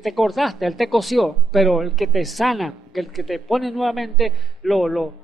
te cortaste, él te cosió, pero el que te sana, el que te pone nuevamente lo, lo,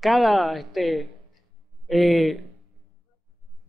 cada este, eh,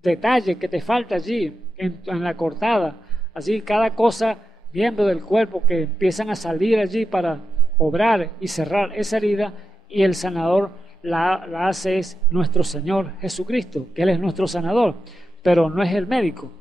detalle que te falta allí en, en, la cortada, así cada cosa, miembro del cuerpo que empiezan a salir allí para obrar y cerrar esa herida y el sanador la, hace es nuestro Señor Jesucristo, que Él es nuestro sanador, pero no es el médico.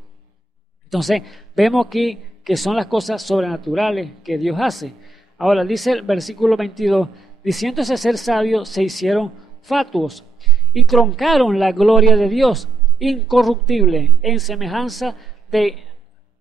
Entonces, vemos aquí que son las cosas sobrenaturales que Dios hace. Ahora dice el versículo 22, diciéndose ser sabios, se hicieron fatuos y troncaron la gloria de Dios, incorruptible, en semejanza de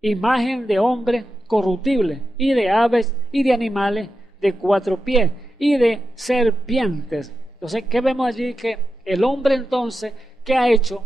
imagen de hombre corruptible, y de aves y de animales de cuatro pies, y de serpientes. Entonces, ¿qué vemos allí? Que el hombre entonces, ¿qué ha hecho?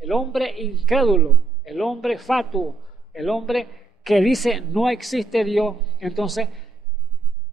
El hombre incrédulo, el hombre fatuo, el hombre que dice no existe Dios, entonces,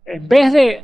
en vez de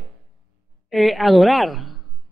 eh, adorar,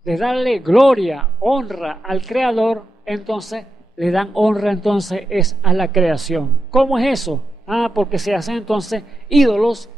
de darle gloria, honra al Creador, entonces le dan honra entonces es a la creación. ¿Cómo es eso? Ah, porque se hacen entonces ídolos,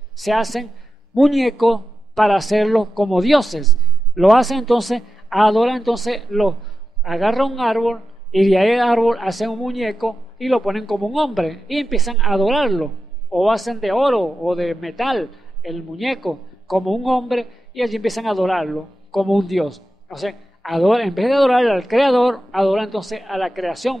se hacen muñecos para hacerlos como dioses. Lo hacen entonces, adora entonces, lo agarra un árbol y de ahí el árbol hacen un muñeco y lo ponen como un hombre y empiezan a adorarlo. O hacen de oro o de metal el muñeco como un hombre y allí empiezan a adorarlo como un dios. O sea, adora, en vez de adorar al creador, adora entonces a la creación,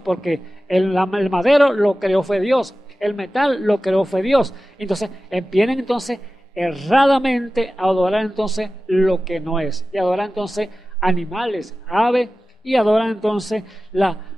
porque el, madero lo creó fue Dios, el metal lo creó fue Dios. Entonces, vienen entonces erradamente adorar entonces lo que no es. Y adorar entonces animales, aves, y adoran entonces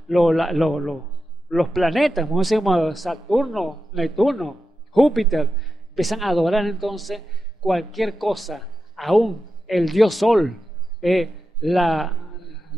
los planetas, como decimos Saturno, Neptuno, Júpiter. Empiezan a adorar entonces cualquier cosa, aún el dios Sol, eh, la,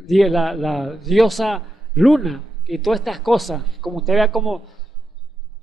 la, diosa Luna y todas estas cosas, como usted vea como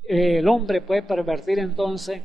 eh, el hombre puede pervertir entonces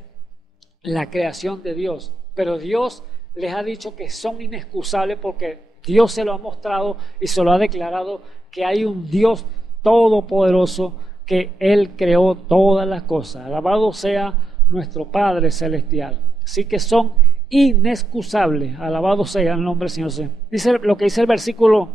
la creación de Dios, pero Dios les ha dicho que son inexcusables porque Dios se lo ha mostrado y se lo ha declarado que hay un Dios todopoderoso que Él creó todas las cosas. Alabado sea nuestro Padre Celestial. Así que son inexcusables. Alabado sea el nombre del Señor. Dice lo que dice el versículo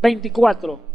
24.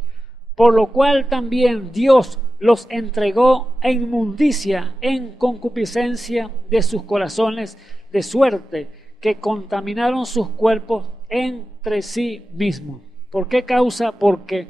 Por lo cual también Dios los entregó en inmundicia, en concupiscencia de sus corazones, de suerte que contaminaron sus cuerpos entre sí mismos. ¿Por qué causa? Porque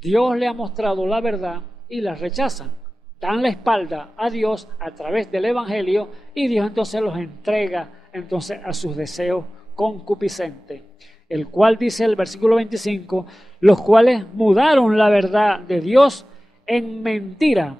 Dios le ha mostrado la verdad y la rechazan. Dan la espalda a Dios a través del Evangelio y Dios entonces los entrega entonces a sus deseos concupiscentes. El cual dice el versículo 25, los cuales mudaron la verdad de Dios en mentira,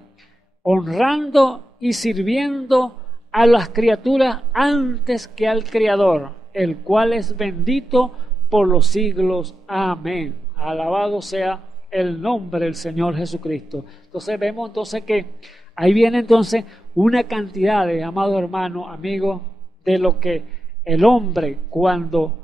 honrando y sirviendo a las criaturas antes que al Creador, el cual es bendito por los siglos. Amén. Alabado sea el nombre del Señor Jesucristo. Entonces vemos entonces que ahí viene entonces una cantidad de, amado hermano, amigo, de lo que el hombre cuando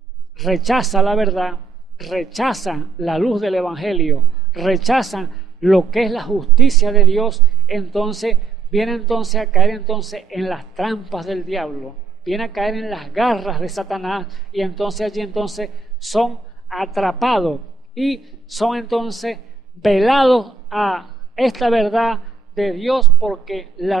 rechaza la verdad, rechaza la luz del Evangelio, rechazan lo que es la justicia de Dios, entonces viene entonces a caer entonces en las trampas del diablo, viene a caer en las garras de Satanás y entonces allí entonces son atrapados y son entonces velados a esta verdad de Dios porque la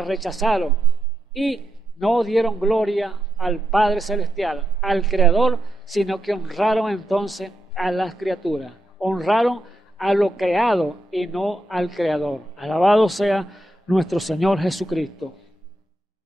rechazaron y no dieron gloria al Padre Celestial, al Creador, sino que honraron entonces a las criaturas, honraron a lo creado y no al Creador. Alabado sea nuestro Señor Jesucristo.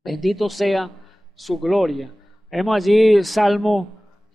Bendito sea su gloria. Vemos allí Salmo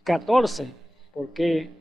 14, porque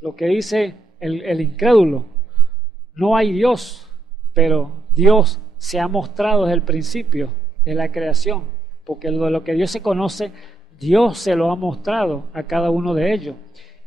lo que dice el, el incrédulo, no hay Dios, pero Dios se ha mostrado desde el principio de la creación, porque lo de lo que Dios se conoce, Dios se lo ha mostrado a cada uno de ellos.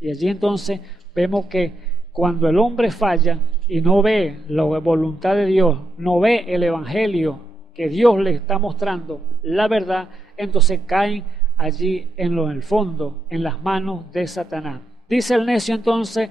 Y allí entonces vemos que cuando el hombre falla y no ve la voluntad de Dios, no ve el Evangelio que Dios le está mostrando, la verdad, entonces caen allí en lo el fondo, en las manos de Satanás. Dice el necio entonces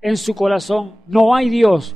en su corazón, no hay Dios,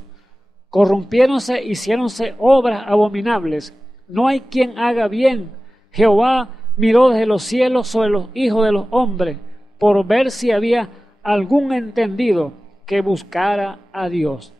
corrompiéronse, hiciéronse obras abominables, no hay quien haga bien. Jehová miró desde los cielos sobre los hijos de los hombres por ver si había algún entendido que buscara a Dios.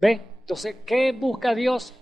¿Ve? Entonces, ¿qué busca Dios?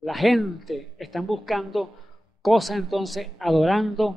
La gente están buscando cosas entonces, adorando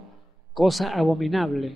cosas abominables.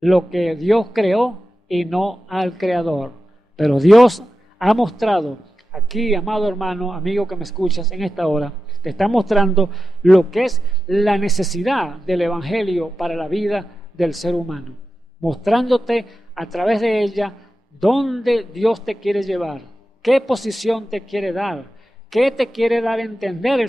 Lo que Dios creó y no al Creador. Pero Dios ha mostrado aquí, amado hermano, amigo que me escuchas en esta hora, te está mostrando lo que es la necesidad del Evangelio para la vida del ser humano, mostrándote a través de ella dónde Dios te quiere llevar, qué posición te quiere dar, qué te quiere dar a entender el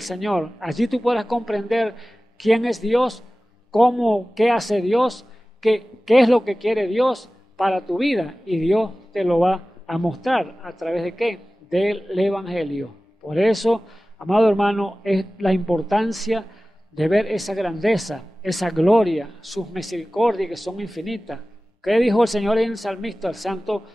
Señor. Allí tú puedas comprender quién es Dios, cómo, qué hace Dios, qué, qué es lo que quiere Dios para tu vida. Y Dios te lo va a mostrar a través de qué? Del Evangelio. Por eso, amado hermano, es la importancia de ver esa grandeza, esa gloria, sus misericordias que son infinitas. ¿Qué dijo el Señor en el salmista, el santo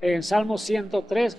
en Salmo 103,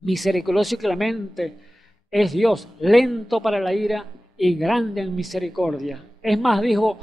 misericordioso y clemente es Dios, lento para la ira y grande en misericordia. Es más, dijo,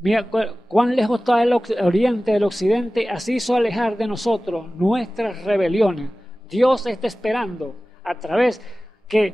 mira, cuán lejos está el oriente del occidente, así hizo alejar de nosotros nuestras rebeliones. Dios está esperando a través que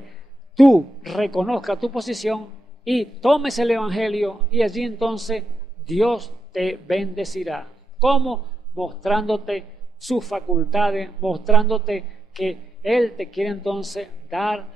tú reconozcas tu posición y tomes el Evangelio y allí entonces Dios te bendecirá. ¿Cómo? Mostrándote sus facultades, mostrándote que Él te quiere entonces dar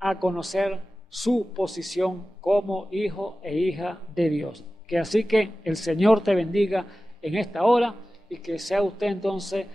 a conocer su posición como hijo e hija de Dios. Que así que el Señor te bendiga en esta hora y que sea usted entonces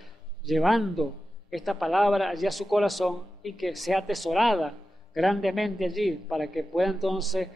llevando esta palabra allí a su corazón y que sea atesorada grandemente allí para que pueda entonces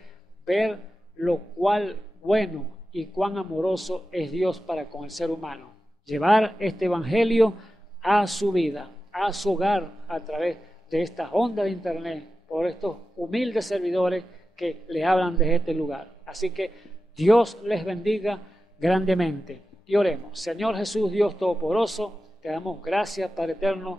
ver lo cual bueno y cuán amoroso es Dios para con el ser humano. Llevar este evangelio a su vida, a su hogar a través de estas ondas de internet, por estos humildes servidores que le hablan desde este lugar. Así que Dios les bendiga grandemente. Y oremos. Señor Jesús, Dios Todopoderoso, te damos gracias, Padre Eterno,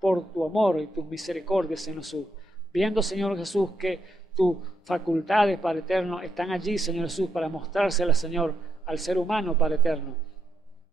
por tu amor y tus misericordias, Señor Jesús. Viendo, Señor Jesús, que tus facultades, Padre Eterno, están allí, Señor Jesús, para mostrárselas, Señor, al ser humano, Padre Eterno.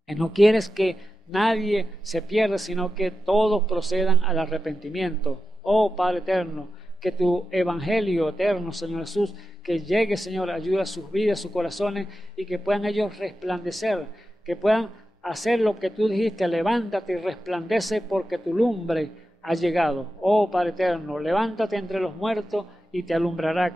Y no quieres que nadie se pierda, sino que todos procedan al arrepentimiento. Oh Padre Eterno, que tu evangelio eterno, Señor Jesús, que llegue, Señor, ayuda a sus vidas, sus corazones y que puedan ellos resplandecer, que puedan hacer lo que tú dijiste, levántate y resplandece porque tu lumbre ha llegado. Oh Padre eterno, levántate entre los muertos y te alumbrará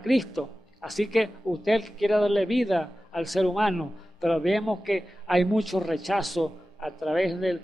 Cristo. Así que usted quiere darle vida al ser humano, pero vemos que hay mucho rechazo a través de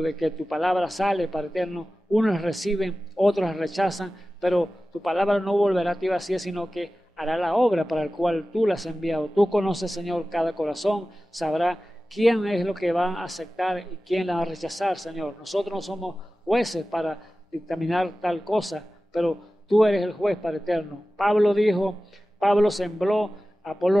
que tu palabra sale, Padre eterno. Unos reciben, otros rechazan, pero tu palabra no volverá a ti vacía, sino que hará la obra para la cual tú la has enviado. Tú conoces, Señor, cada corazón, sabrá quién es lo que va a aceptar y quién la va a rechazar, Señor. Nosotros no somos jueces para dictaminar tal cosa, pero tú eres el juez para eterno. Pablo dijo, Pablo sembró, Apolo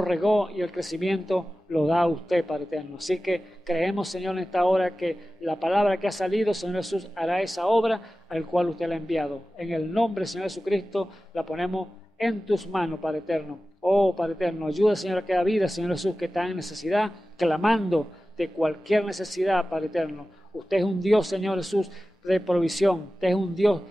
regó y el crecimiento lo da a usted, Padre eterno. Así que creemos, Señor, en esta hora que la palabra que ha salido, Señor Jesús, hará esa obra al cual usted la ha enviado. En el nombre, Señor Jesucristo, la ponemos en tus manos, Padre eterno. Oh, Padre eterno, ayuda, Señor, a cada vida, Señor Jesús, que está en necesidad, clamando de cualquier necesidad, Padre eterno. Usted es un Dios, Señor Jesús, de provisión. Usted es un Dios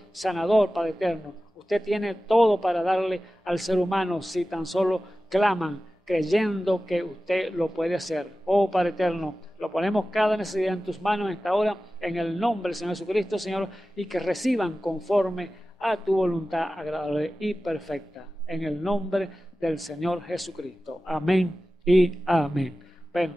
sanador, Padre eterno. Usted tiene todo para darle al ser humano si tan solo claman, creyendo que usted lo puede hacer. Oh, Padre eterno, lo ponemos cada necesidad en tus manos en esta hora, en el nombre del Señor Jesucristo, Señor, y que reciban conforme a tu voluntad agradable y perfecta. En el nombre del Señor Jesucristo. Amén y amén. Bueno,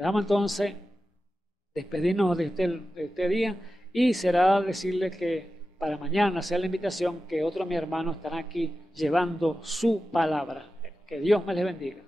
vamos entonces despedirnos de este, de este día y será decirle que para mañana sea la invitación que otro de mis hermanos estará aquí llevando su palabra. Que Dios me les bendiga.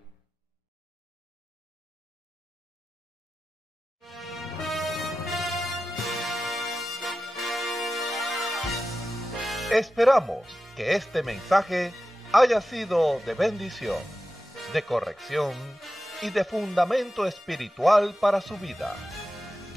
Esperamos que este mensaje haya sido de bendición, de corrección y de fundamento espiritual para su vida.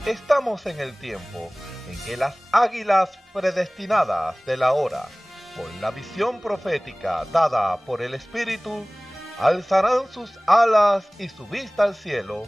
Estamos en el tiempo en que las águilas predestinadas de la hora, con la visión profética dada por el Espíritu, alzarán sus alas y su vista al cielo,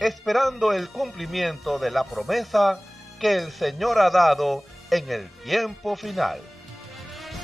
esperando el cumplimiento de la promesa que el Señor ha dado en el tiempo final.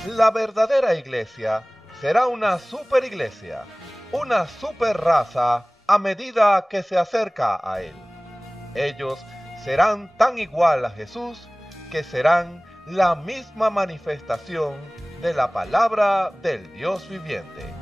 La verdadera iglesia será una super iglesia, una super raza a medida que se acerca a Él. Ellos serán tan igual a Jesús que serán la misma manifestación de la palabra del Dios viviente.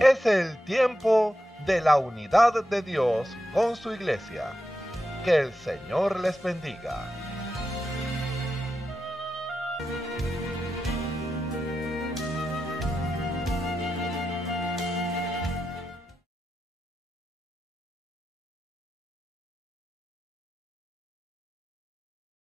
Es el tiempo de la unidad de Dios con su iglesia. Que el Señor les bendiga.